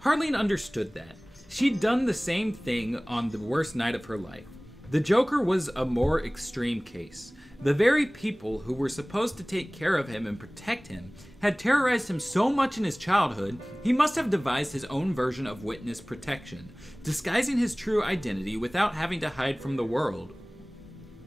Harleen understood that. She'd done the same thing on the worst night of her life. The Joker was a more extreme case. The very people who were supposed to take care of him and protect him had terrorized him so much in his childhood, he must have devised his own version of witness protection, disguising his true identity without having to hide from the world.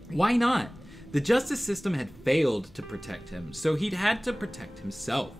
Why not? The justice system had failed to protect him, so he'd had to protect himself,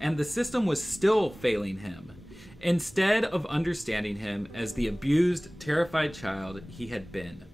and the system was still failing him. Instead of understanding him as the abused, terrified child he had been,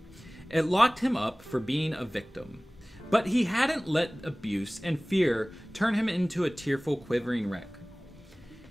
it locked him up for being a victim. But he hadn't let abuse and fear turn him into a tearful, quivering wreck.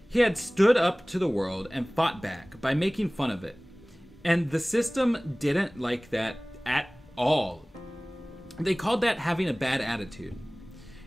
He had stood up to the world and fought back by making fun of it. And the system didn't like that at all. They called that having a bad attitude.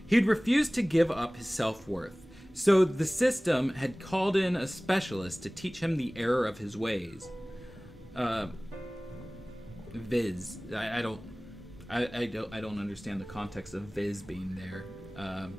He'd refused to give up his self worth, so the system had called in a specialist to teach him the error of his ways. Uh, Viz, I, I don't, I, I don't, I don't understand the context of Viz being there. Um,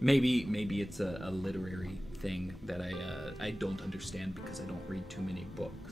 maybe, maybe it's a, a literary thing that I, uh, I don't understand because I don't read too many books.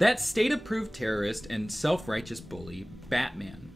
That state approved terrorist and self righteous bully, Batman.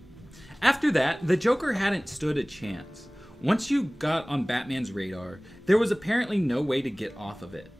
After that, the Joker hadn't stood a chance. Once you got on Batman's radar, there was apparently no way to get off of it.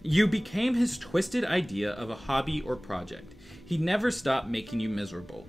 You became his twisted idea of a hobby or project. He never stopped making you miserable.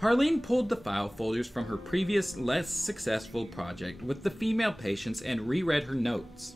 Harleen pulled the file folders from her previous, less successful project with the female patients and reread her notes.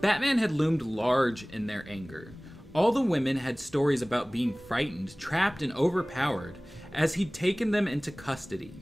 Batman had loomed large in their anger. All the women had stories about being frightened, trapped, and overpowered as he'd taken them into custody.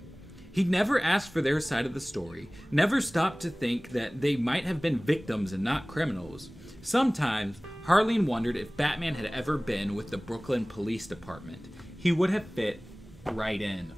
He'd never asked for their side of the story, never stopped to think that they might have been victims and not criminals. Sometimes, Harleen wondered if Batman had ever been with the Brooklyn Police Department. He would have fit right in.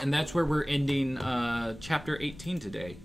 and that's where we're ending uh, chapter 18 today.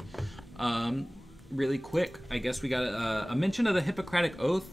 Um, really quick, I guess we got a, a mention of the Hippocratic Oath.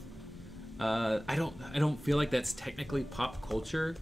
Uh, I don't I don't feel like that's technically pop culture,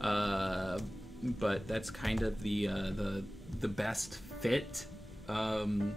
uh, but that's kind of the uh, the the best fit um,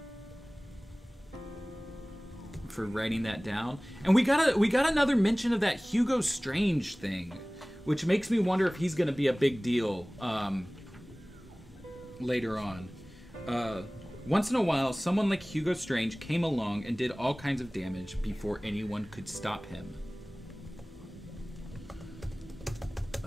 for writing that down. And we got a we got another mention of that Hugo Strange thing, which makes me wonder if he's going to be a big deal um, later on. Uh, once in a while, someone like Hugo Strange came along and did all kinds of damage before anyone could stop him.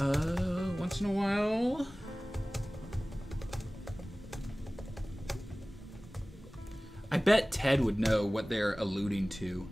Uh, once in a while. I bet Ted would know what they're alluding to.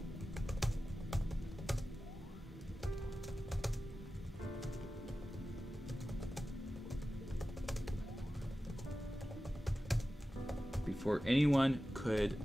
Before anyone could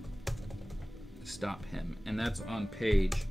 stop him, and that's on page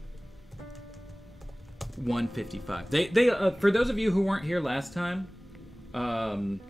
155. They they uh, for those of you who weren't here last time, um,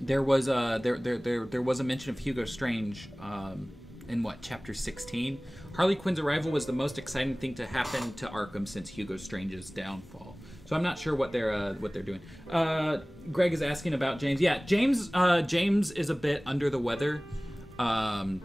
there was a there there there there was a mention of Hugo Strange um, in what chapter 16. Harley Quinn's arrival was the most exciting thing to happen to Arkham since Hugo Strange's downfall. So I'm not sure what they're uh, what they're doing. Uh, Greg is asking about James. Yeah, James uh, James is a bit under the weather, um,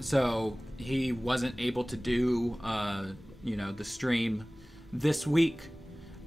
so he wasn't able to do uh, you know the stream this week,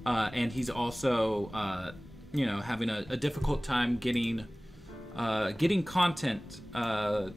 uh, and he's also uh, you know having a, a difficult time getting uh, getting content uh,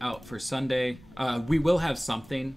out for Sunday. Uh, we will have something.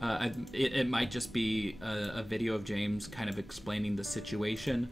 Uh, it, it might just be a, a video of James kind of explaining the situation.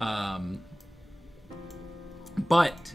Um, but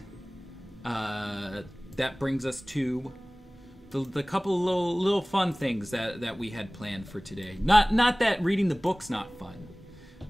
that brings us to the, the couple little little fun things that, that we had planned for today. Not not that reading the book's not fun,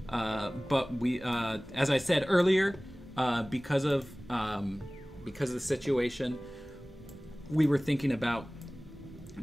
uh, but we uh, as I said earlier, uh, because of um, because of the situation, we were thinking about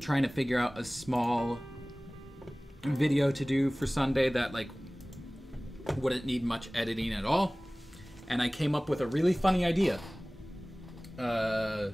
trying to figure out a small video to do for Sunday that like wouldn't need much editing at all, and I came up with a really funny idea. Uh,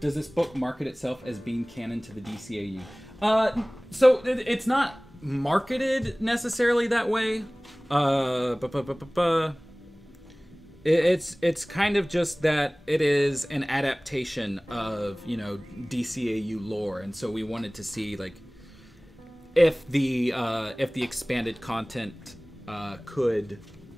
does this book market itself as being canon to the DCAU? Uh, so it, it's not marketed necessarily that way. Uh, it's it's kind of just that it is an adaptation of you know DCAU lore, and so we wanted to see like if the uh, if the expanded content uh, could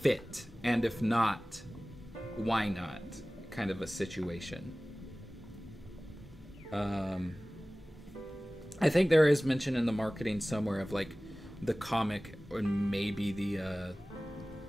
fit, and if not, why not? Kind of a situation. Um, I think there is mention in the marketing somewhere of like the comic or maybe the uh,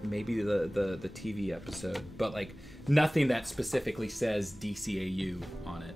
maybe the, the the TV episode, but like nothing that specifically says DCAU on it.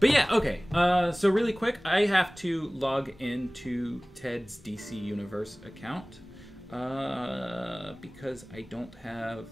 But yeah, okay. Uh, so really quick, I have to log into Ted's DC Universe account uh, because I don't have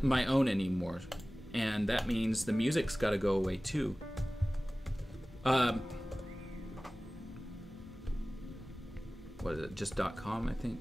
my own anymore, and that means the music's got to go away too. Um, what is it? Just .com, I think.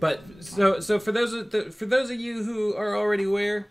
But so so for those of the, for those of you who are already aware,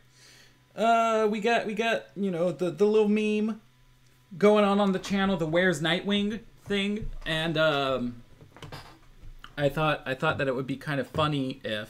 uh, we got we got you know the the little meme going on on the channel, the Where's Nightwing thing, and um, I thought I thought that it would be kind of funny if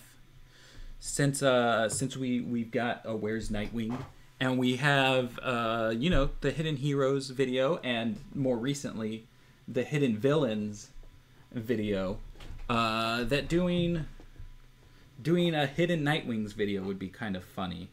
since uh since we we've got a Where's Nightwing and we have uh you know the Hidden Heroes video and more recently the Hidden Villains video uh that doing doing a Hidden Nightwings video would be kind of funny.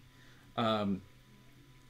Um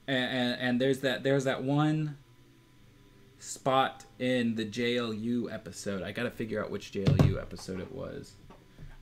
and, and, there's that there's that one spot in the JLU episode. I got to figure out which JLU episode it was.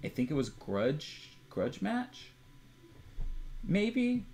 I think it was Grudge Grudge Match. Maybe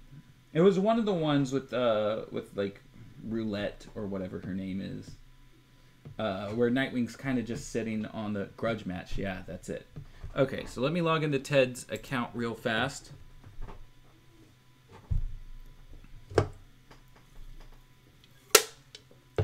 it was one of the ones with uh with like Roulette or whatever her name is. Uh, where Nightwing's kind of just sitting on the Grudge Match. Yeah, that's it. Okay, so let me log into Ted's account real fast.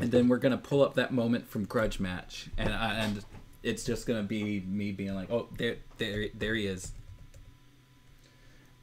and then we're gonna pull up that moment from Grudge Match, and I, and it's just gonna be me being like, "Oh, there, there, there he is."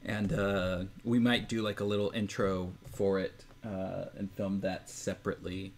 And uh, we might do like a little intro for it uh, and film that separately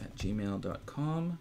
at gmail.com.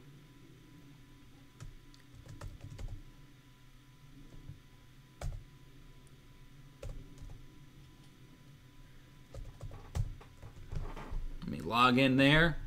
Let me log in there.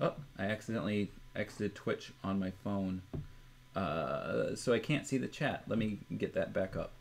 Oh, I accidentally exited Twitch on my phone. Uh, so I can't see the chat. Let me get that back up.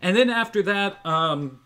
And then after that, um,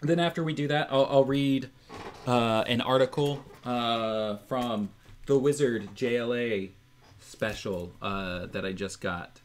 then after we do that, I'll, I'll read uh, an article uh, from the Wizard JLA special uh, that I just got.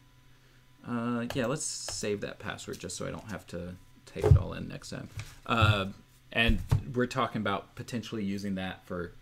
Uh, yeah, let's save that password just so I don't have to type it all in next time. And we're talking about potentially using that for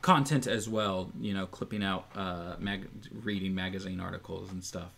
content as well. You know, clipping out, uh, mag- reading magazine articles and stuff.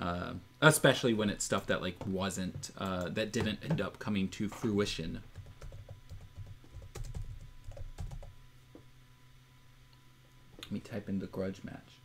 Uh, especially when it's stuff that like wasn't uh, that didn't end up coming to fruition. Let me type in the grudge match.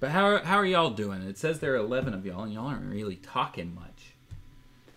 But how are, how are y'all doing? It says there are 11 of y'all, and y'all aren't really talking much.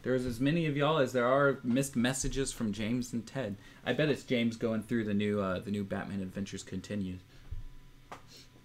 There's as many of y'all as there are missed messages from James and Ted. I bet it's James going through the new uh, the new Batman Adventures continues.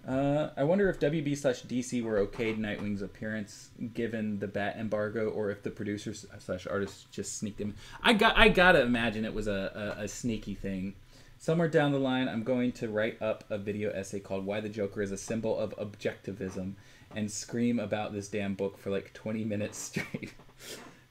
Uh, I wonder if WB slash DC were okayed Nightwing's appearance given the Bat embargo, or if the producers slash artists just sneaked him. I got I gotta imagine it was a, a, a sneaky thing. Somewhere down the line, I'm going to write up a video essay called "Why the Joker is a Symbol of Objectivism" and scream about this damn book for like 20 minutes straight.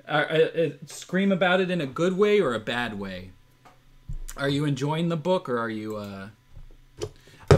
uh, uh, scream about it in a good way or a bad way. Are you enjoying the book or are you? Uh...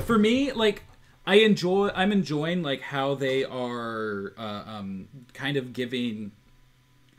For me, like I enjoy. I'm enjoying like how they are uh, um, kind of giving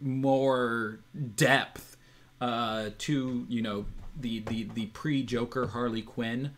more depth uh, to you know the the the pre Joker Harley Quinn.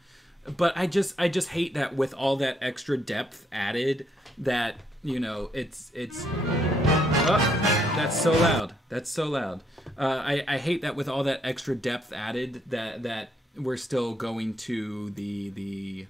But I just I just hate that with all that extra depth added that you know it's it's oh, that's so loud that's so loud uh, I I hate that with all that extra depth added that that we're still going to the the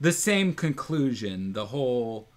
the same conclusion the whole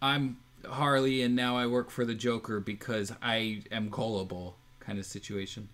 I'm Harley and now I work for the Joker because I am gullible kind of situation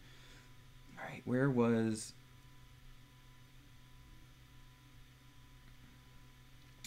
where was.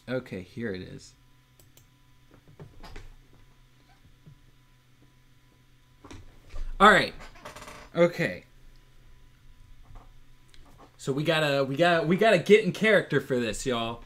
Okay, here it is. All right. Okay. So we gotta we gotta we gotta get in character for this, y'all.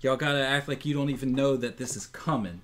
Y'all gotta act like you don't even know that this is coming.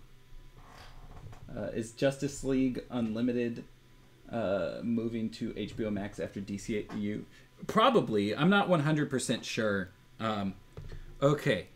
Uh, is Justice League Unlimited uh, moving to HBO Max after DCU? Probably. I'm not 100% sure. Um, okay.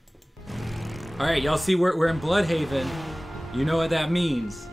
All right, y'all see we're, we're in Blüdhaven. You know what that means.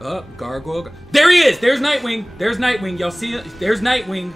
Up, oh, Gargoyle. There he is! There's Nightwing! There's Nightwing. Y'all see it? There's Nightwing.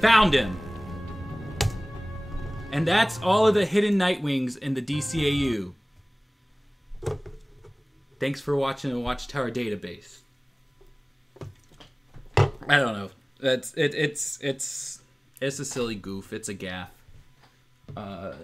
Found him. And that's all of the hidden Nightwings in the DCAU. Thanks for watching the Watchtower Database. I don't know. It's it, it's it's it's a silly goof. It's a gaff. Uh,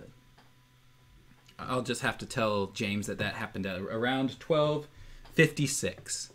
I'll just have to tell James that that happened at around twelve fifty six.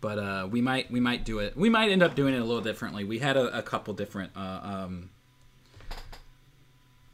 But uh, we might we might do it. We might end up doing it a little differently. We had a, a couple different uh, um,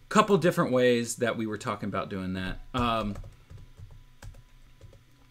couple different ways that we were talking about doing that. Um,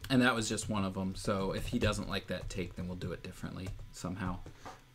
and that was just one of them. So if he doesn't like that take, then we'll do it differently somehow.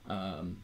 Um,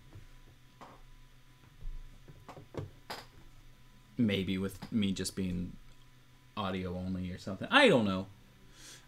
maybe with me just being audio only or something. I don't know.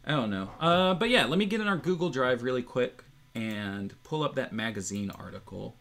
I don't know. Uh, but yeah, let me get in our Google Drive really quick and pull up that magazine article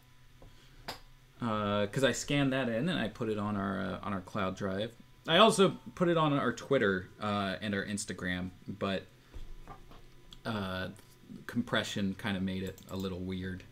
because uh, I scanned that in and I put it on our uh, on our cloud drive. I also put it on our Twitter uh, and our Instagram, but uh, compression kind of made it a little weird.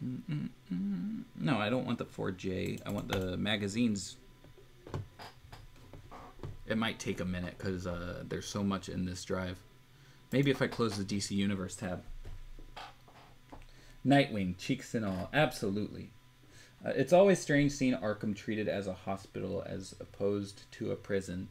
No, I don't want the 4J. I want the magazines. It might take a minute because uh, there's so much in this drive. Maybe if I close the DC Universe tab. Nightwing, cheeks and all. Absolutely. Uh, it's always strange seeing Arkham treated as a hospital as opposed to a prison.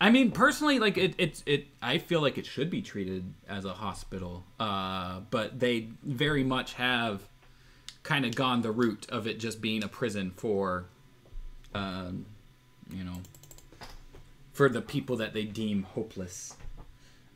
I mean, personally, like it, it, it. I feel like it should be treated as a hospital, uh, but they very much have kind of gone the route of it just being a prison for, um, you know, for the people that they deem hopeless.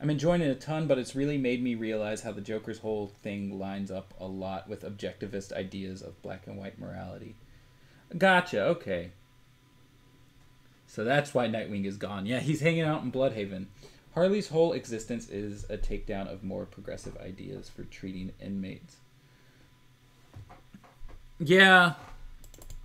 I'm enjoying it a ton, but it's really made me realize how the Joker's whole thing lines up a lot with objectivist ideas of black and white morality. Gotcha. Okay. So that's why Nightwing is gone. Yeah, he's hanging out in Blüdhaven. Harley's whole existence is a takedown of more progressive ideas for treating inmates. Yeah.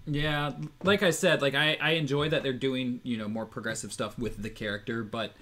Yeah, like I said, like I, I enjoy that they're doing, you know, more progressive stuff with the character, but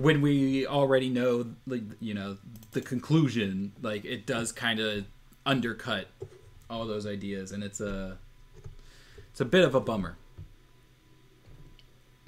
when we already know like you know the conclusion, like it does kind of undercut all those ideas and it's a it's a bit of a bummer.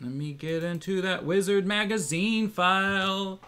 Let me get into that Wizard magazine file.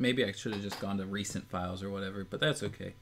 Maybe I should have just gone to recent files or whatever, but that's okay.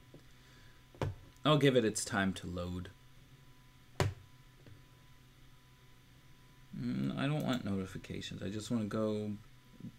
I'll give it its time to load. Mm, I don't want notifications. I just want to go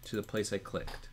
to the place I clicked.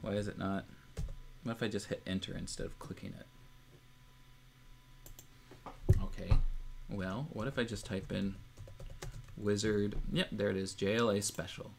Why is it not? What if I just hit enter instead of clicking it? Okay. Well, what if I just type in wizard? Yep, there it is. JLA special.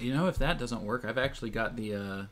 You know, if that doesn't work, I've actually got the uh,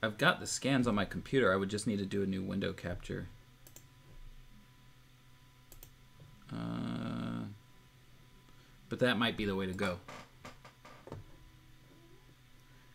I've got the scans on my computer. I would just need to do a new window capture. Uh, but that might be the way to go.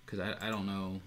Because I, I don't know.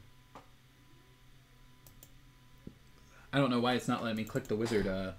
I don't know why it's not letting me click the wizard uh,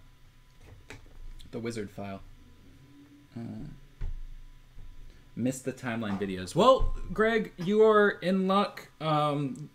the wizard file. Uh, missed the timeline videos. Well, Greg, you are in luck. Um,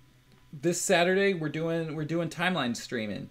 this Saturday we're doing we're doing timeline streaming.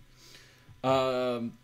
Um,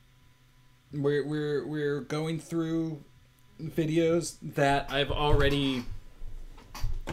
we're we're we're going through videos that I've already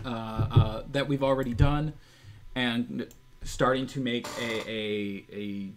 uh, uh, that we've already done, and starting to make a a, a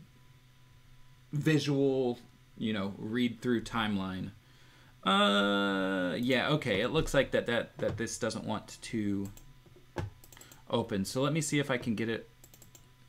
visual, you know, read through timeline uh, yeah, okay. It looks like that that that this doesn't want to open. So let me see if I can get it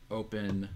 open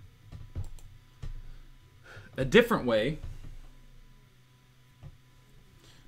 a different way.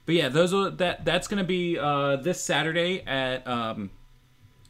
But yeah, those are that that's gonna be uh, this Saturday at um,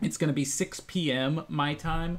it's gonna be 6 p.m. my time,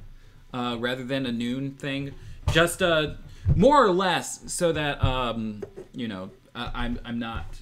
uh, rather than a noon thing. Just uh, more or less so that um, you know I'm I'm not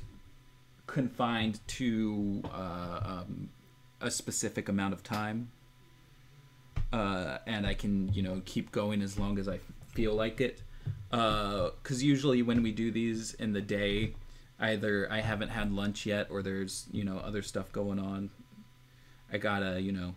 confined to uh, um, a specific amount of time, uh, and I can you know keep going as long as I feel like it. Because uh, usually when we do these in the day, either I haven't had lunch yet, or there's you know other stuff going on. I gotta you know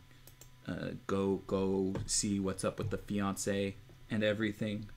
uh, go go see what's up with the fiance and everything,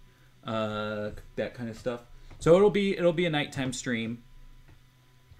uh, that kind of stuff. So it'll be it'll be a nighttime stream.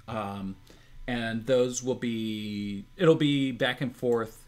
Um, and those will be it'll be back and forth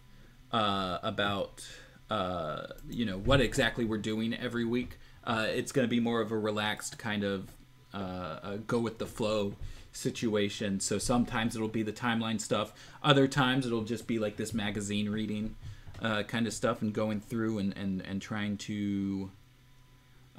uh, about uh, you know what exactly we're doing every week. Uh, it's going to be more of a relaxed kind of uh, go with the flow situation. So sometimes it'll be the timeline stuff. Other times it'll just be like this magazine reading uh, kind of stuff and going through and and, and trying to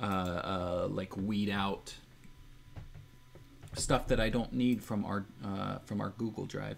uh, like weed out stuff that I don't need from our uh, from our Google Drive.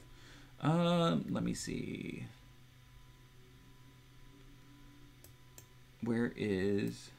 Um, let me see. Where is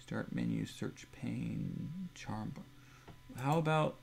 start menu, search pane, charm? How about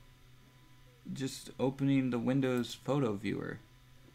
just opening the Windows photo viewer?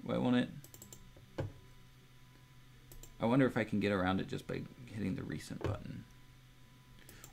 Why won't it? I wonder if I can get around it just by hitting the recent button.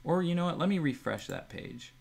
Or you know what? Let me refresh that page.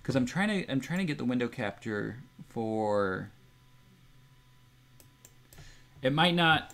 Because I'm trying to I'm trying to get the window capture for. It might not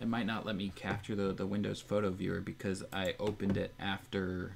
it might not let me capture the, the Windows photo viewer because I opened it after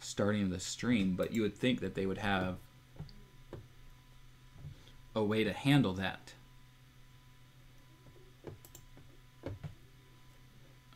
starting the stream, but you would think that they would have a way to handle that.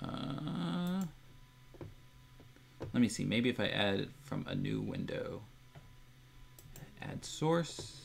Uh, let me see. Maybe if I add from a new window. Add source.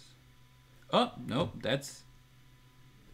Oh, nope. That's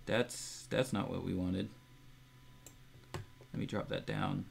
that's that's not what we wanted. Let me drop that down.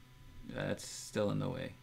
That's still in the way.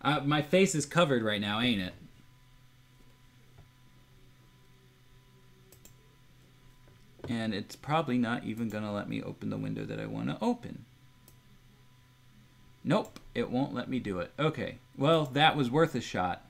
Uh, my face is covered right now, ain't it? And it's probably not even going to let me open the window that I want to open. Nope, it won't let me do it. Okay, well, that was worth a shot.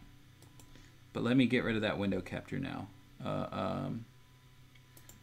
But let me get rid of that window capture now. Uh, um,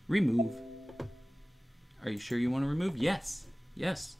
remove. Are you sure you want to remove? Yes. Yes.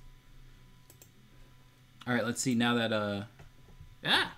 All right, let's see now that uh ah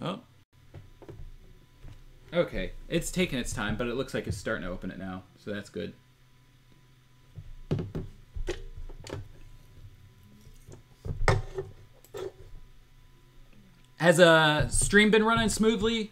Oh. Okay, it's taking its time, but it looks like it's starting to open it now, so that's good. Has a uh, stream been running smoothly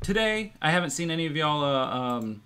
today? I haven't seen any of y'all uh, um,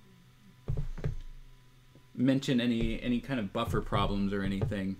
mention any any kind of buffer problems or anything.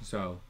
So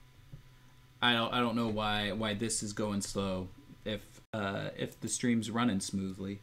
I don't I don't know why why this is going slow if uh, if the stream's running smoothly.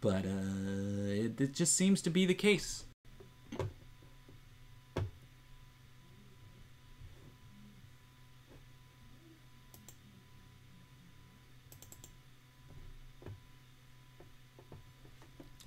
But uh, it, it just seems to be the case.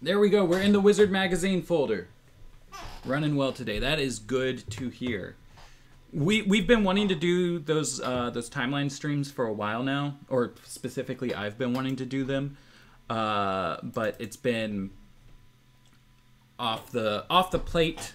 There we go. We're in the Wizard Magazine folder. Running well today. That is good to hear. We we've been wanting to do those uh, those timeline streams for a while now, or specifically, I've been wanting to do them, uh, but it's been off the off the plate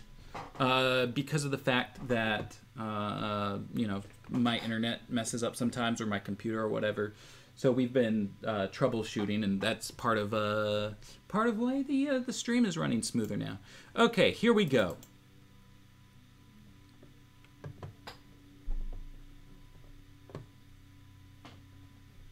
uh, because of the fact that uh, you know my internet messes up sometimes, or my computer, or whatever. So we've been uh, troubleshooting, and that's part of uh, part of why the uh, the stream is running smoother now. Okay, here we go.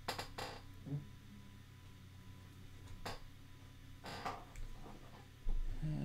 Uh,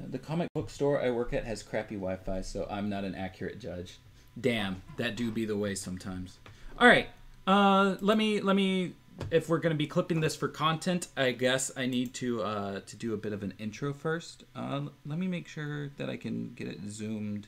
the comic book store I work at has crappy Wi-Fi, so I'm not an accurate judge. Damn, that do be the way sometimes. All right, uh, let me let me if we're going to be clipping this for content, I guess I need to uh, to do a bit of an intro first. Uh, let me make sure that I can get it zoomed.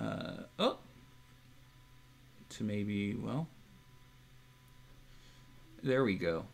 Uh, oh, to maybe well. There we go.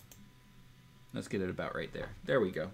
Let's get it about right there. There we go.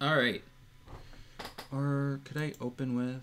All right. Or could I open with?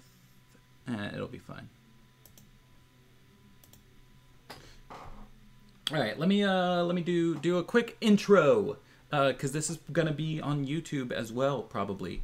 Eh, it'll be fine. All right, let me uh let me do do a quick intro because uh, this is gonna be on YouTube as well probably.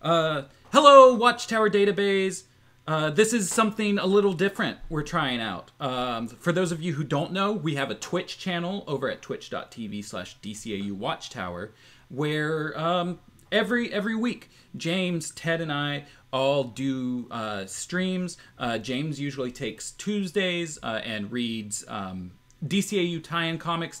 Uh, hello, Watchtower Database. Uh, this is something a little different we're trying out. Um, for those of you who don't know, we have a Twitch channel over at twitch.tv slash DCAU Watchtower where um, every every week James, Ted, and I all do uh, streams. Uh, James usually takes Tuesdays uh, and reads um, DCAU tie-in comics,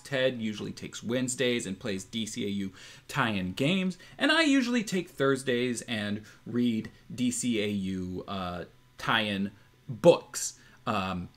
Ted usually takes Wednesdays and plays DCAU tie-in games, and I usually take Thursdays and read DCAU uh, tie-in books. Um,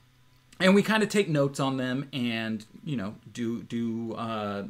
and we kind of take notes on them, and you know, do do uh,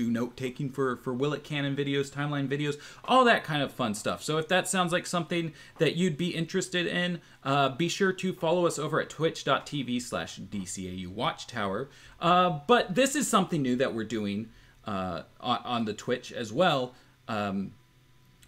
do note taking for for Willet Cannon videos, timeline videos, all that kind of fun stuff. So if that sounds like something that you'd be interested in, uh, be sure to follow us over at twitch.tv slash DCAU Watchtower. Uh, but this is something new that we're doing uh, on, the Twitch as well. Um,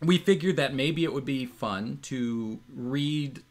we figured that maybe it would be fun to read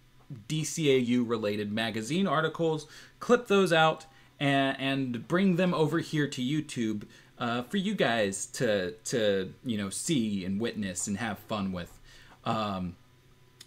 DCAU related magazine articles, clip those out, and, and bring them over here to YouTube uh, for you guys to to you know see and witness and have fun with. Um,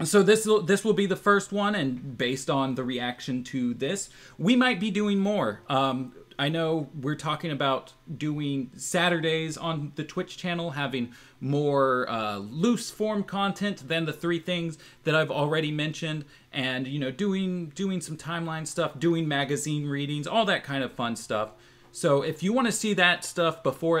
so this this will be the first one, and based on the reaction to this, we might be doing more. Um, I know we're talking about doing Saturdays on the Twitch channel, having more uh, loose form content than the three things that I've already mentioned, and you know, doing doing some timeline stuff, doing magazine readings, all that kind of fun stuff. So if you want to see that stuff before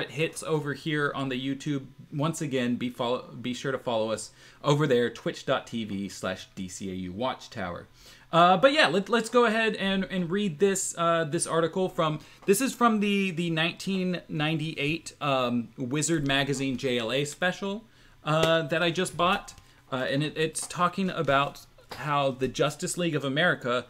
it hits over here on the YouTube, once again, be follow, be sure to follow us over there, twitch.tv slash DCAU Watchtower. Uh, but yeah, let, us go ahead and, and read this uh, this article from this is from the the 1998 um, Wizard magazine JLA special uh, that I just bought, uh, and it, it's talking about how the Justice League of America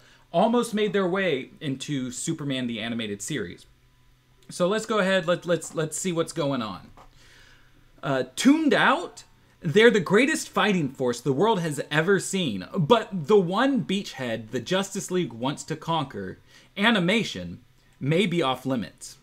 almost made their way into Superman the animated series. So let's go ahead. Let let's let's see what's going on. Uh, tuned out they're the greatest fighting force the world has ever seen, but the one beachhead the Justice League wants to conquer, animation, may be off limits.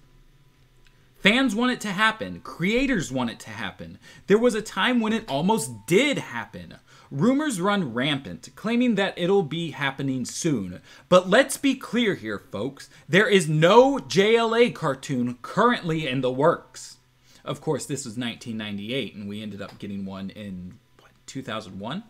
Fans want it to happen. Creators want it to happen. There was a time when it almost did happen. Rumors run rampant, claiming that it'll be happening soon. But let's be clear here, folks. There is no JLA cartoon currently in the works. Of course, this was 1998, and we ended up getting one in what, 2001?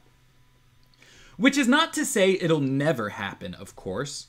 Which is not to say it'll never happen, of course.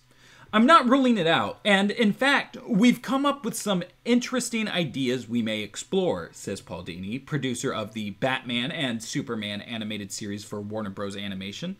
I'm not ruling it out, and in fact, we've come up with some interesting ideas we may explore, says Paul Dini, producer of the Batman and Superman animated series for Warner Bros. Animation.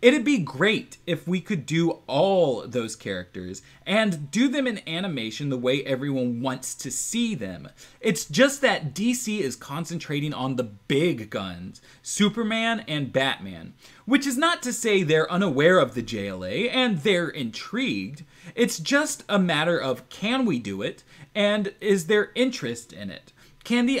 It'd be great if we could do all those characters and do them in animation the way everyone wants to see them. It's just that DC is concentrating on the big guns, Superman and Batman, which is not to say they're unaware of the JLA and they're intrigued. It's just a matter of can we do it and is there interest in it? Can the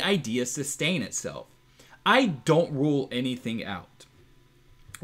idea sustain itself? I don't rule anything out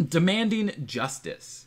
demanding justice.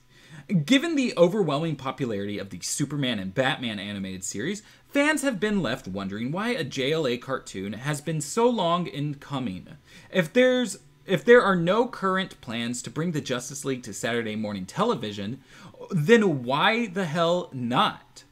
Given the overwhelming popularity of the Superman and Batman animated series, fans have been left wondering why a JLA cartoon has been so long in coming. If there's if there are no current plans to bring the Justice League to Saturday morning television, then why the hell not?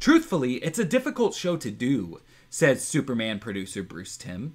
Truthfully, it's a difficult show to do, says Superman producer Bruce Timm.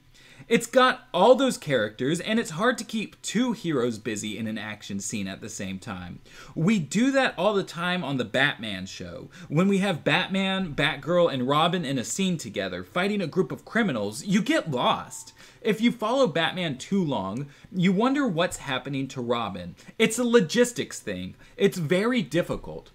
It's got all those characters, and it's hard to keep two heroes busy in an action scene at the same time. We do that all the time on the Batman show. When we have Batman, Batgirl, and Robin in a scene together fighting a group of criminals, you get lost. If you follow Batman too long, you wonder what's happening to Robin. It's a logistics thing, it's very difficult.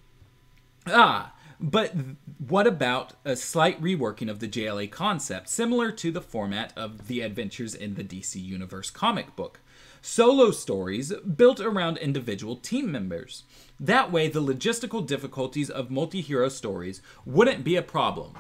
Ah, but what about a slight reworking of the JLA concept, similar to the format of the adventures in the DC Universe comic book? Solo stories built around individual team members. That way, the logistical difficulties of multi hero stories wouldn't be a problem.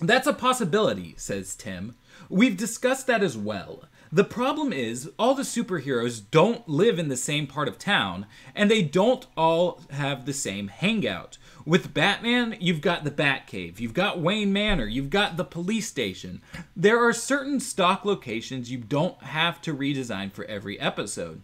That's a possibility, says Timm. We've discussed that as well. The problem is, all the superheroes don't live in the same part of town, and they don't all have the same hangout. With Batman, you've got the Batcave, you've got Wayne Manor, you've got the police station. There are certain stock locations you don't have to redesign for every episode.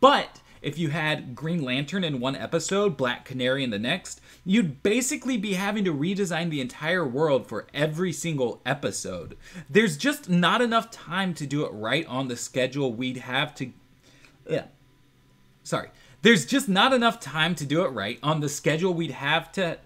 But if you had Green Lantern in one episode, Black Canary in the next, you'd basically be having to redesign the entire world for every single episode. There's just not enough time to do it right on the schedule we'd have to. Yeah. Sorry. There's just not enough time to do it right on the schedule we'd have to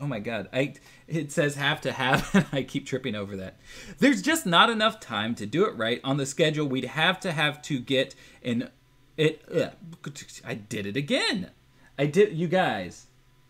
Oh my god. I it says have to have and I keep tripping over that. There's just not enough time to do it right on the schedule we'd have to have to get in it uh, I did it again. I did you guys.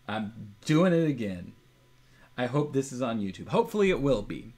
I'm doing it again. I hope this is on YouTube. Hopefully it will be.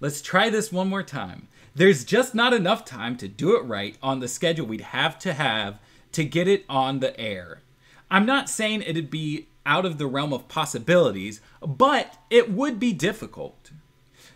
Let's try this one more time. There's just not enough time to do it right on the schedule we'd have to have to get it on the air. I'm not saying it'd be out of the realm of possibilities, but it would be difficult.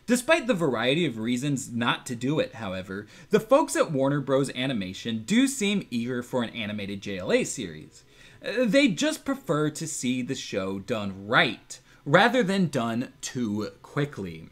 Despite the variety of reasons not to do it, however, the folks at Warner Bros. Animation do seem eager for an animated JLA series. They just prefer to see the show done right, rather than done too quickly.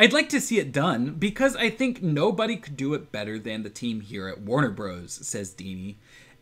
I'd like to see it done because I think nobody could do it better than the team here at Warner Bros., says Dini.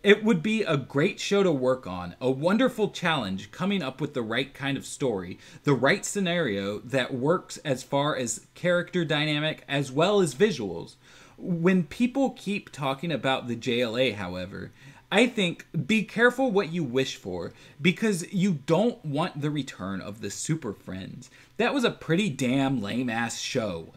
It would be a great show to work on, a wonderful challenge coming up with the right kind of story, the right scenario that works as far as character dynamic as well as visuals. When people keep talking about the JLA, however, I think be careful what you wish for because you don't want the return of the Super Friends. That was a pretty damn lame ass show.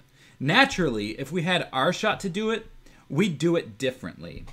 Naturally, if we had our shot to do it, we'd do it differently.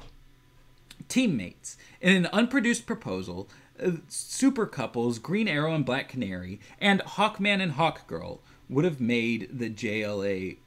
Teammates. In an unproduced proposal, uh, super couples Green Arrow and Black Canary and Hawkman and Hawkgirl would have made the JLA.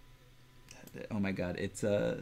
Oh my god, it's a. Uh,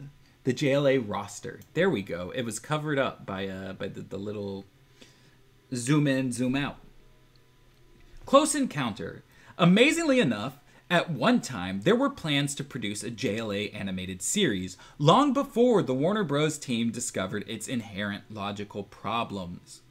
the JLA roster. There we go. It was covered up by uh by the, the little zoom in, zoom out. Close Encounter. Amazingly enough, at one time, there were plans to produce a JLA animated series long before the Warner Bros. team discovered its inherent logical problems.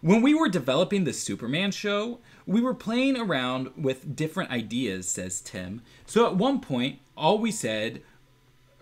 When we were developing the Superman show, we were playing around with different ideas, says Timm. So at one point, all we said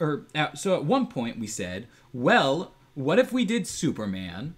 or uh, so at one point we said, well, what if we did Superman?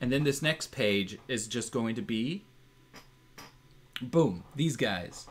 And then this next page is just going to be boom, these guys.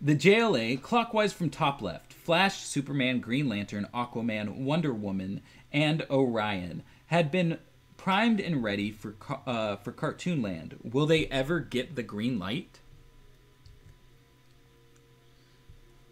The JLA, clockwise from top left, Flash, Superman, Green Lantern, Aquaman, Wonder Woman, and Orion had been primed and ready for uh, for Cartoon Land. Will they ever get the green light?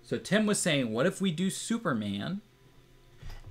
So Timm was saying, what if we do Superman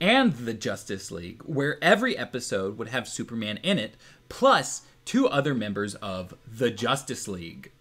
and the Justice League, where every episode would have Superman in it, plus two other members of the Justice League?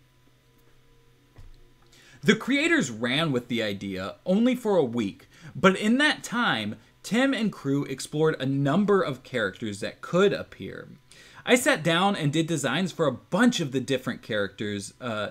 The creators ran with the idea only for a week, but in that time, Timm and crew explored a number of characters that could appear. I sat down and did designs for a bunch of the different characters uh,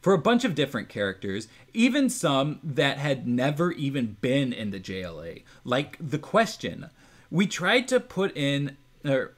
for a bunch of different characters, even some that had never even been in the JLA, like the question. We tried to put in or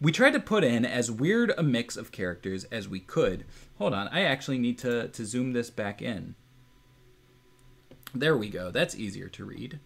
we tried to put in as weird a mix of characters as we could. Hold on, I actually need to, to zoom this back in. There we go. That's easier to read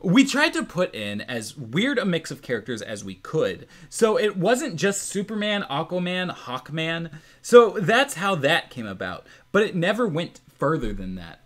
we tried to put in as weird a mix of characters as we could. So it wasn't just Superman, Aquaman, Hawkman. So that's how that came about. But it never went further than that.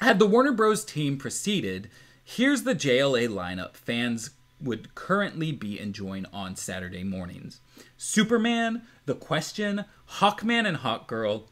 Had the Warner Bros. team proceeded, here's the JLA lineup fans would currently be enjoying on Saturday mornings Superman, The Question, Hawkman and Hawkgirl,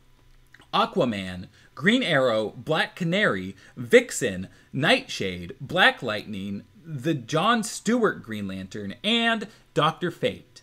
Aquaman, Green Arrow, Black Canary, Vixen, Nightshade, Black Lightning, the John Stewart Green Lantern, and Doctor Fate.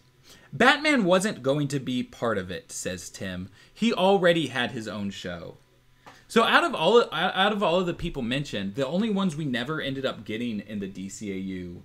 Batman wasn't going to be part of it, says Timm. He already had his own show. So out of all out of all of the people mentioned, the only ones we never ended up getting in the DCAU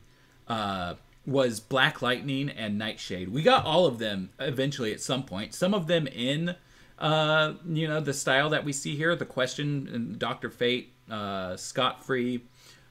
uh, was Black Lightning and Nightshade. We got all of them eventually at some point. Some of them in uh, you know, the style that we see here, the question, and Doctor Fate, uh, Scott Free,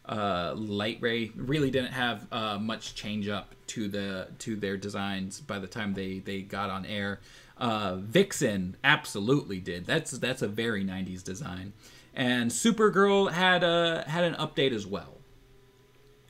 uh, Lightray really didn't have uh, much change up to the to their designs by the time they they got on air. Uh, Vixen absolutely did. That's that's a very '90s design, and Supergirl had a had an update as well,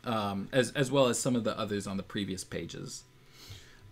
um, as as well as some of the others on the previous pages.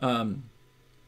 Um,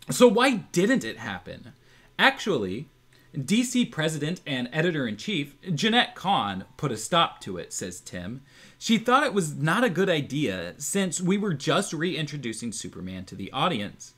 so why didn't it happen? Actually, DC president and editor in chief, Jenette Kahn, put a stop to it, says Timm. She thought it was not a good idea since we were just reintroducing Superman to the audience.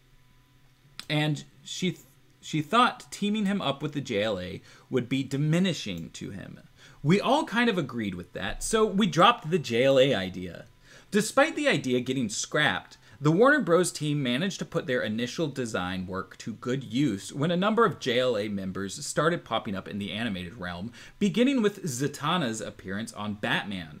And she she thought teaming him up with the JLA would be diminishing to him. We all kind of agreed with that, so we dropped the JLA idea. Despite the idea getting scrapped, the Warner Bros. team managed to put their initial design work to good use when a number of JLA members started popping up in the animated realm, beginning with Zatanna's appearance on Batman.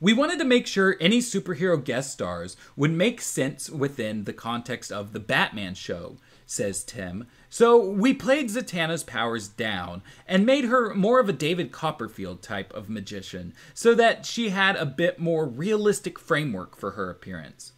We wanted to make sure any superhero guest stars would make sense within the context of the Batman show, says Timm. So we played Zatanna's powers down and made her more of a David Copperfield type of magician so that she had a bit more realistic framework for her appearance.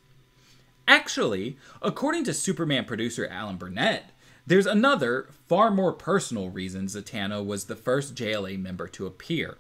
Actually, according to Superman producer Alan Burnett, there's another, far more personal reason Zatanna was the first JLA member to appear.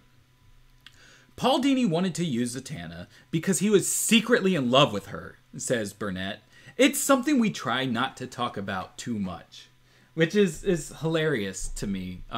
Paul Dini wanted to use Zatanna because he was secretly in love with her, says Burnett. It's something we try not to talk about too much, which is is hilarious to me. Uh,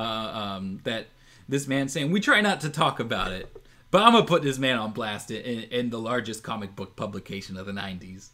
um, that this man saying we try not to talk about it, but I'm gonna put this man on blast in, in the largest comic book publication of the '90s.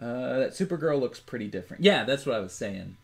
Uh, that Supergirl looks pretty different. Yeah, that's what I was saying.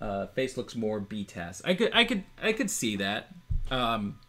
Uh, face looks more B-Test. I could, I could, I could see that. Um,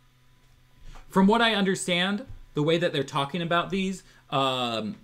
from what I understand, the way that they're talking about these, um,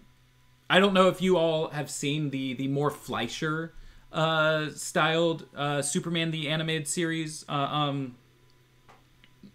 I don't know if you all have seen the the more Fleischer uh, styled uh, Superman the animated series uh, um,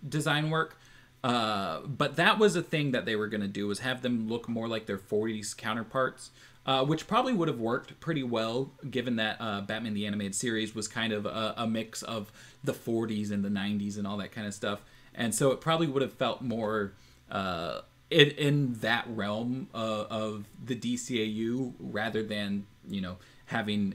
design work. Uh, but that was a thing that they were going to do was have them look more like their 40s counterparts uh, which probably would have worked pretty well given that uh, batman the animated series was kind of a, a, mix of the 40s and the 90s and all that kind of stuff and so it probably would have felt more uh, in, in that realm uh, of the dcau rather than you know having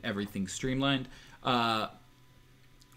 everything streamlined uh,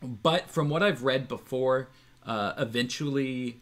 but from what i've read before eventually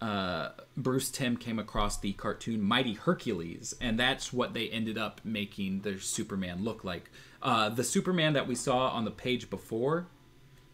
uh, Bruce Timm came across the cartoon Mighty Hercules, and that's what they ended up making their Superman look like. Uh, the Superman that we saw on the page before,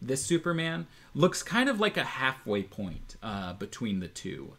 this Superman, looks kind of like a halfway point uh, between the two.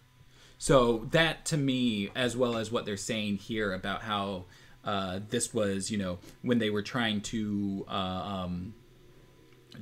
So that to me, as well as what they're saying here about how uh, this was, you know, when they were trying to uh, um,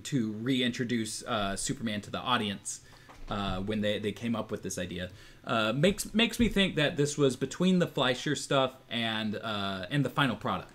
to reintroduce uh, Superman to the audience uh, when they, they came up with this idea. Uh, makes makes me think that this was between the Fleischer stuff and uh, and the final product.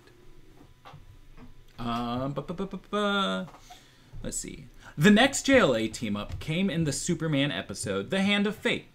Um, let's see. The next JLA team up came in the Superman episode, The Hand of Fate.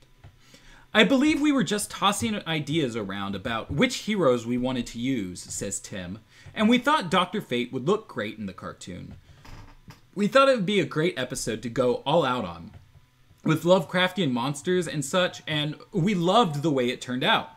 I believe we were just tossing ideas around about which heroes we wanted to use, says Timm, and we thought Dr. Fate would look great in the cartoon. We thought it would be a great episode to go all out on with Lovecraftian monsters and such, and we loved the way it turned out.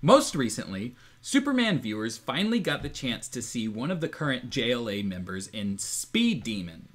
Most recently, Superman viewers finally got the chance to see one of the current JLA members in Speed Demon.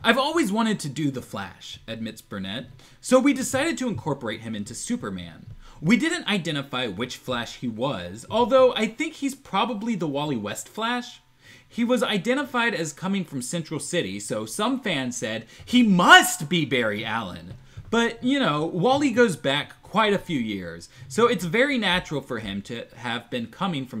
I've always wanted to do The Flash, admits Burnett, so we decided to incorporate him into Superman. We didn't identify which Flash he was, although I think he's probably the Wally West Flash. He was identified as coming from Central City, so some fans said he must be Barry Allen. But, you know, Wally goes back quite a few years, so it's very natural for him to have been coming from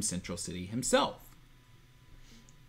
Central City himself.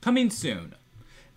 Coming soon.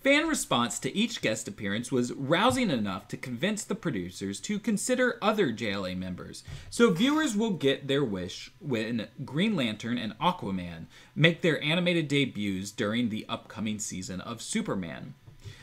Fan response to each guest appearance was rousing enough to convince the producers to consider other JLA members, so viewers will get their wish when Green Lantern and Aquaman make their animated debuts during the upcoming season of Superman.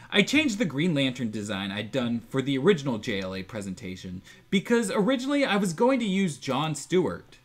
I changed the Green Lantern design I'd done for the original JLA presentation because originally I was going to use John Stewart.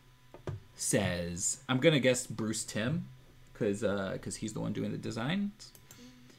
Says, I'm gonna guess Bruce Timm, because uh, cause he's the one doing the designs.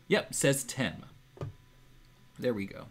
Yep, says Timm. There we go.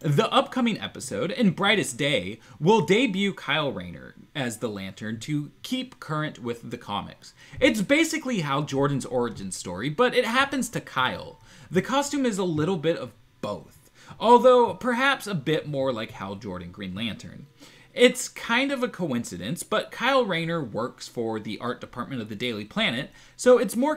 The upcoming episode, in Brightest Day, will debut Kyle Rayner as the Lantern to keep current with the comics. It's basically Hal Jordan's origin story, but it happens to Kyle. The costume is a little bit of both, although perhaps a bit more like Hal Jordan Green Lantern. It's kind of a coincidence, but Kyle Rayner works for the art department of the Daily Planet, so it's more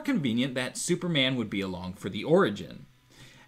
convenient that Superman would be along for the origin.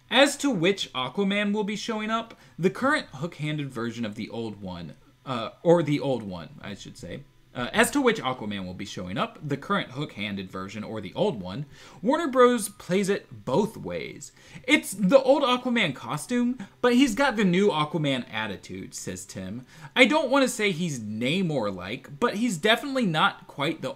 As to which Aquaman will be showing up, the current hook handed version of the old one, uh, or the old one, I should say, uh, as to which Aquaman will be showing up, the current hook handed version or the old one, Warner Bros. plays it both ways. It's the old Aquaman costume, but he's got the new Aquaman attitude, says Timm. I don't want to say he's Namor like, but he's definitely not quite the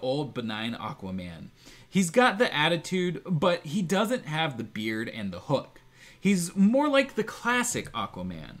old benign Aquaman. He's got the attitude, but he doesn't have the beard and the hook. He's more like the classic Aquaman.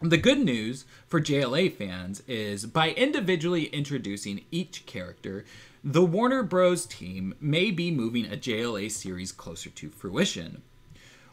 The good news for JLA fans is by individually introducing each character, the Warner Bros. team may be moving a JLA series closer to fruition.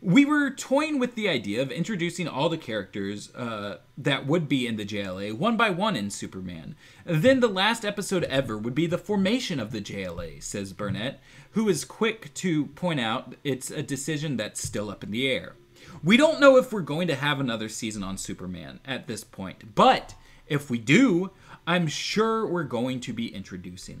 we were toying with the idea of introducing all the characters uh, that would be in the JLA one by one in Superman. Then the last episode ever would be the formation of the JLA, says Burnett, who is quick to point out it's a decision that's still up in the air. We don't know if we're going to have another season on Superman at this point, but if we do, I'm sure we're going to be introducing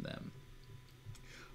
them.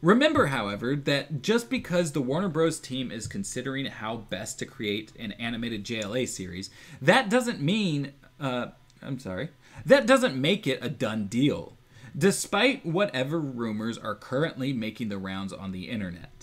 Remember, however, that just because the Warner Bros. team is considering how best to create an animated JLA series, that doesn't mean, uh, I'm sorry, that doesn't make it a done deal, despite whatever rumors are currently making the rounds on the internet.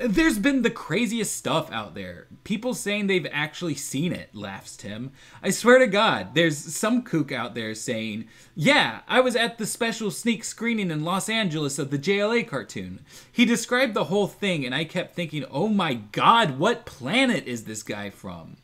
There's been the craziest stuff out there. People saying they've actually seen it, laughs Timm. I swear to God, there's some kook out there saying, Yeah, I was at the special sneak screening in Los Angeles of the JLA cartoon. He described the whole thing, and I kept thinking, Oh my God, what planet is this guy from?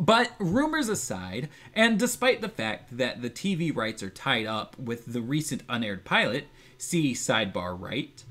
But rumors aside, and despite the fact that the TV rights are tied up with the recent unaired pilot, see sidebar right,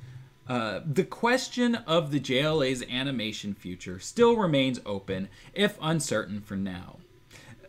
uh, the question of the JLA's animation future still remains open, if uncertain for now.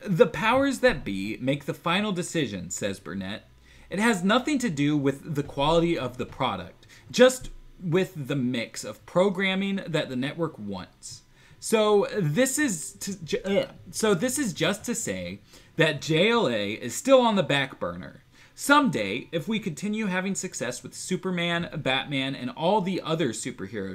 The powers that be make the final decision, says Burnett. It has nothing to do with the quality of the product, just with the mix of programming that the network wants. So this is to, uh, so this is just to say that JLA is still on the back burner. Someday, if we continue having success with Superman, Batman, and all the other superhero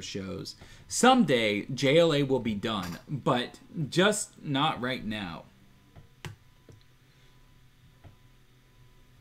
shows, someday JLA will be done, but just not right now.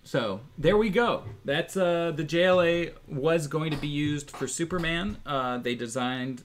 So there we go. That's uh, the JLA was going to be used for Superman. Uh, they designed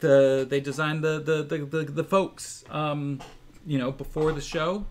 the they designed the the the, the, the folks um, you know before the show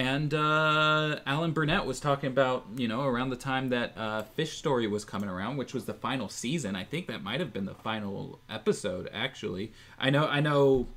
and uh, Alan Burnett was talking about, you know, around the time that uh, Fish Story was coming around, which was the final season. I think that might have been the final episode, actually. I know, I know.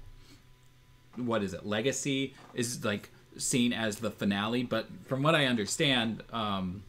What is it? Legacy is like seen as the finale, but from what I understand, um,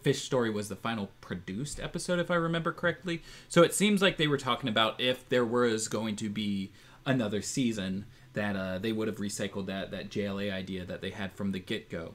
Fish Story was the final produced episode, if I remember correctly. So it seems like they were talking about if there was going to be another season that uh, they would have recycled that that JLA idea that they had from the get go.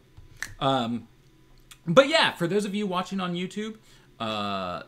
Um, but yeah, for those of you watching on YouTube, uh,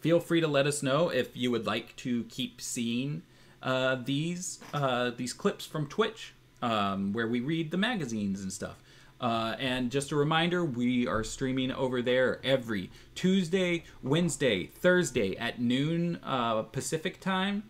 feel free to let us know if you would like to keep seeing uh, these uh, these clips from Twitch, um, where we read the magazines and stuff. Uh, and just a reminder, we are streaming over there every Tuesday, Wednesday, Thursday at noon uh, Pacific time.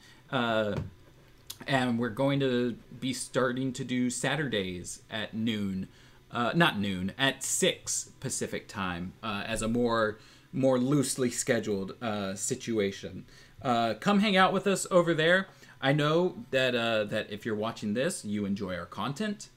And we're going to be starting to do Saturdays at noon, uh, not noon, at six Pacific time, uh, as a more more loosely scheduled uh, situation. Uh, come hang out with us over there. I know that uh, that if you're watching this, you enjoy our content,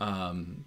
um,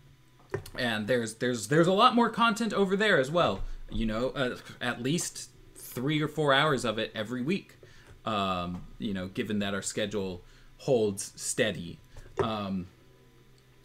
and there's there's there's a lot more content over there as well. You know, uh, at least three or four hours of it every week. Um, you know, given that our schedule holds steady. Um,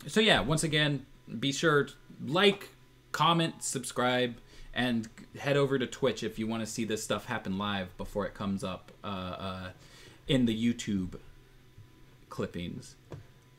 so yeah, once again, be sure to like, comment, subscribe, and head over to Twitch if you want to see this stuff happen live before it comes up uh, uh, in the YouTube clippings.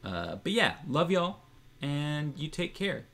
Uh, but yeah, love y'all, and you take care.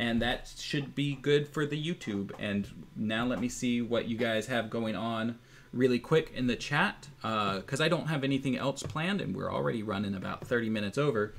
And that should be good for the YouTube. And now let me see what you guys have going on really quick in the chat because uh, I don't have anything else planned, and we're already running about 30 minutes over.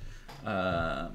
Uh,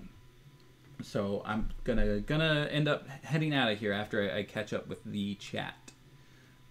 so I'm gonna gonna end up heading out of here after I, I catch up with the chat.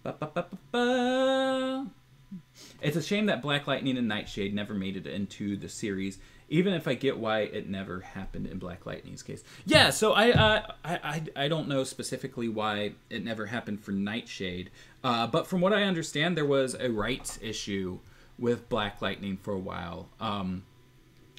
Ba-ba-ba-ba-ba. It's a shame that Black Lightning and Nightshade never made it into the series even if I get why it never happened in Black Lightning's case. Yeah, so I uh, I, I, I don't know specifically why it never happened for Nightshade, uh, but from what I understand, there was a rights issue with Black Lightning for a while. Um,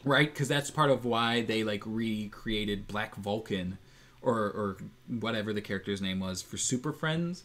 right, because that's part of why they like recreated Black Vulcan, or or whatever the character's name was for Super Friends.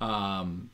Um,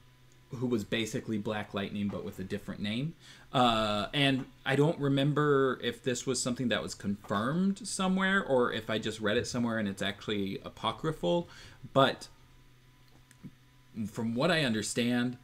who was basically Black Lightning but with a different name. Uh, and I don't remember if this was something that was confirmed somewhere or if I just read it somewhere and it's actually apocryphal. But from what I understand,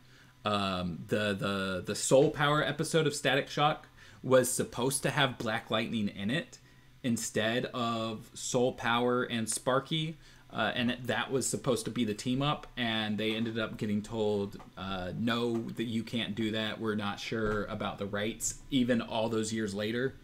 um, the the the Soul Power episode of Static Shock was supposed to have Black Lightning in it instead of Soul Power and Sparky. Uh, and that was supposed to be the team up, and they ended up getting told, uh, "No, that you can't do that. We're not sure about the rights." Even all those years later,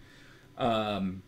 um,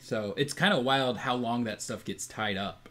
so it's kind of wild how long that stuff gets tied up.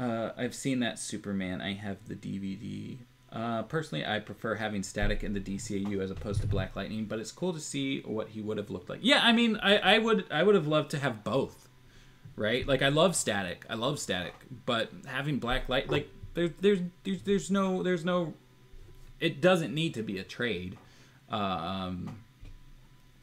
Uh, I've seen that Superman. I have the DVD. Uh, personally, I prefer having Static in the DCAU as opposed to Black Lightning, but it's cool to see what he would have looked like. Yeah, I mean, I, I would I would have loved to have both, right? Like I love Static, I love Static, but having Black Light, like there, there's there's there's no there's no, it doesn't need to be a trade. Um,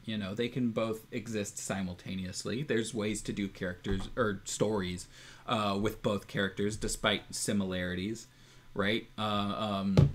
you know, they can both exist simultaneously. There's ways to do characters or stories uh, with both characters despite similarities, right? Uh, um,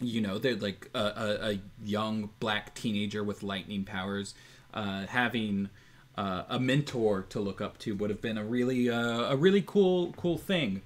you know, they're like a, a, a, young black teenager with lightning powers. Uh, having uh, a mentor to look up to would have been a really uh, a really cool cool thing.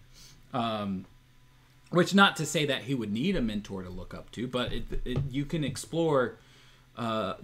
Um, which not to say that he would need a mentor to look up to, but it, it, you can explore uh,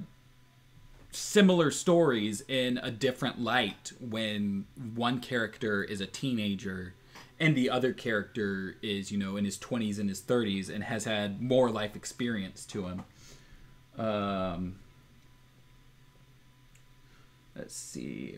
similar stories in a different light when one character is a teenager and the other character is you know in his 20s and his 30s and has had more life experience to him. Um let's see.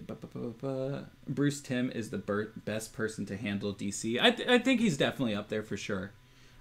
Bruce timm is the best person to handle dc I, th- I think he's definitely up there for sure.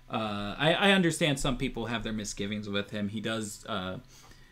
Uh, I, I understand some people have their misgivings with him. He does uh,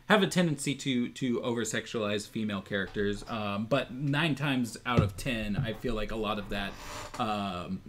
have a tendency to to over sexualize female characters, um, but nine times out of ten, I feel like a lot of that um,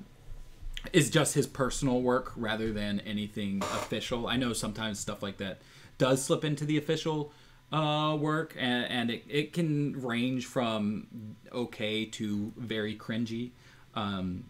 is just his personal work rather than anything official. I know sometimes stuff like that does slip into the official uh, work, and, and it, it can range from okay to very cringy. Um,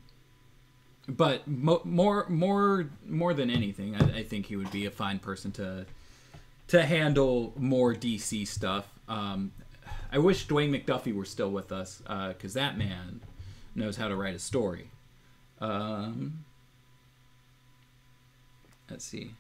but mo- more more more than anything, I, I think he would be a fine person to to handle more DC stuff. Um, I wish Dwayne McDuffie were still with us because uh, that man knows how to write a story. Um, let's see,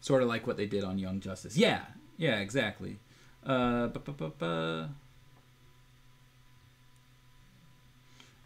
sort of like what they did on Young Justice. Yeah, yeah, exactly. Uh,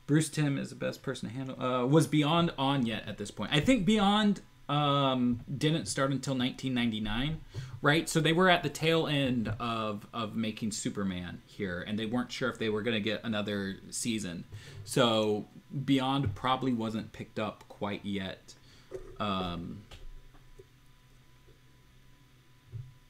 Bruce Timm is the best person to handle. Uh, was Beyond on yet at this point? I think Beyond um, didn't start until 1999, right? So they were at the tail end of of making Superman here, and they weren't sure if they were going to get another season. So Beyond probably wasn't picked up quite yet. Um,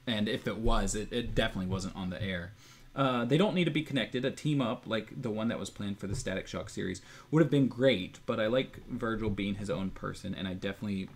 and if it was, it, it definitely wasn't on the air. Uh, they don't need to be connected. A team up like the one that was planned for the Static Shock series would have been great, but I like Virgil being his own person, and I definitely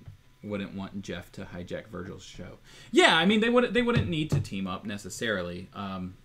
wouldn't want Jeff to hijack Virgil's show. Yeah, I mean they would they wouldn't need to team up necessarily, um,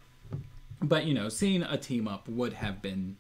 but you know, seeing a team up would have been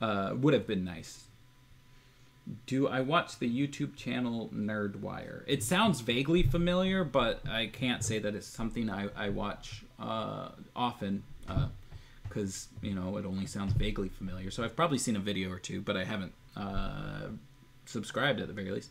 uh, would have been nice. Do I watch the YouTube channel Nerdwire? It sounds vaguely familiar, but I can't say that it's something I, I watch uh, often because uh, you know it only sounds vaguely familiar. So I've probably seen a video or two, but I haven't uh, subscribed at the very least.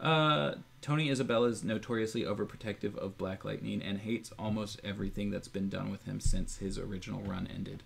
Uh, Tony Isabella is notoriously overprotective of Black Lightning and hates almost everything that's been done with him since his original run ended.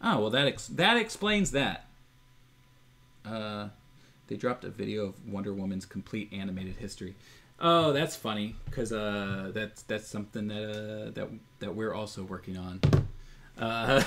Oh well, that ex- that explains that. Uh, they dropped a video of Wonder Woman's complete animated history. Oh, that's funny because uh, that's that's something that uh, that that we're also working on. Uh,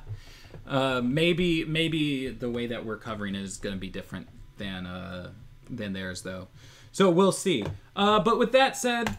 uh, maybe maybe the way that we're covering it is going to be different than uh, than theirs though. So we'll see. Uh, but with that said,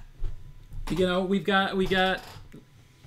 you know we've got we got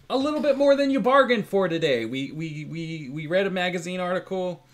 a little bit more than you bargained for today. We we we we read a magazine article.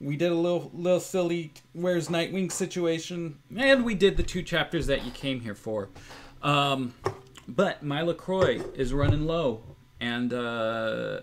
We did a little little silly where's Nightwing situation, and we did the two chapters that you came here for. Um, but my Lacroix is running low, and uh,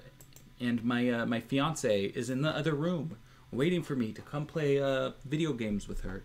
and my uh, my fiance is in the other room waiting for me to come play uh, video games with her.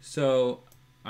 So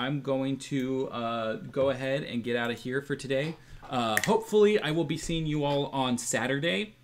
I'm going to uh, go ahead and get out of here for today. Uh, hopefully, I will be seeing you all on Saturday.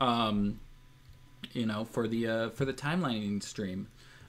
Um, you know, for the uh, for the timelining stream.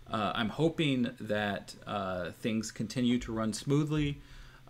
Uh, I'm hoping that uh, things continue to run smoothly.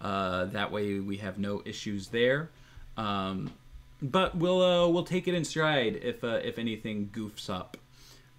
Uh, that way, we have no issues there. Um, but we'll uh, we'll take it in stride if uh, if anything goofs up.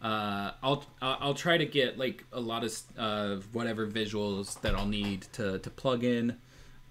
Uh, I'll I'll try to get like a lot of uh, whatever visuals that I'll need to to plug in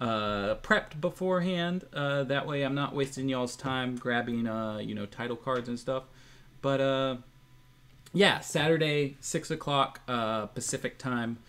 uh, prepped beforehand. Uh, that way, I'm not wasting y'all's time grabbing uh, you know title cards and stuff. But yeah, Saturday six o'clock Pacific time.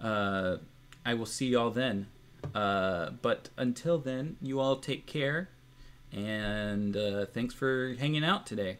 I will see y'all then. But until then, you all take care, and thanks for hanging out today.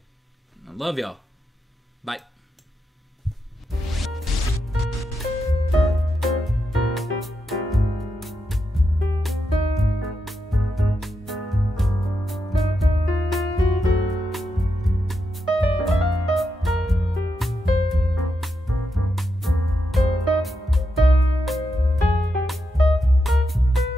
I love y'all. Bye.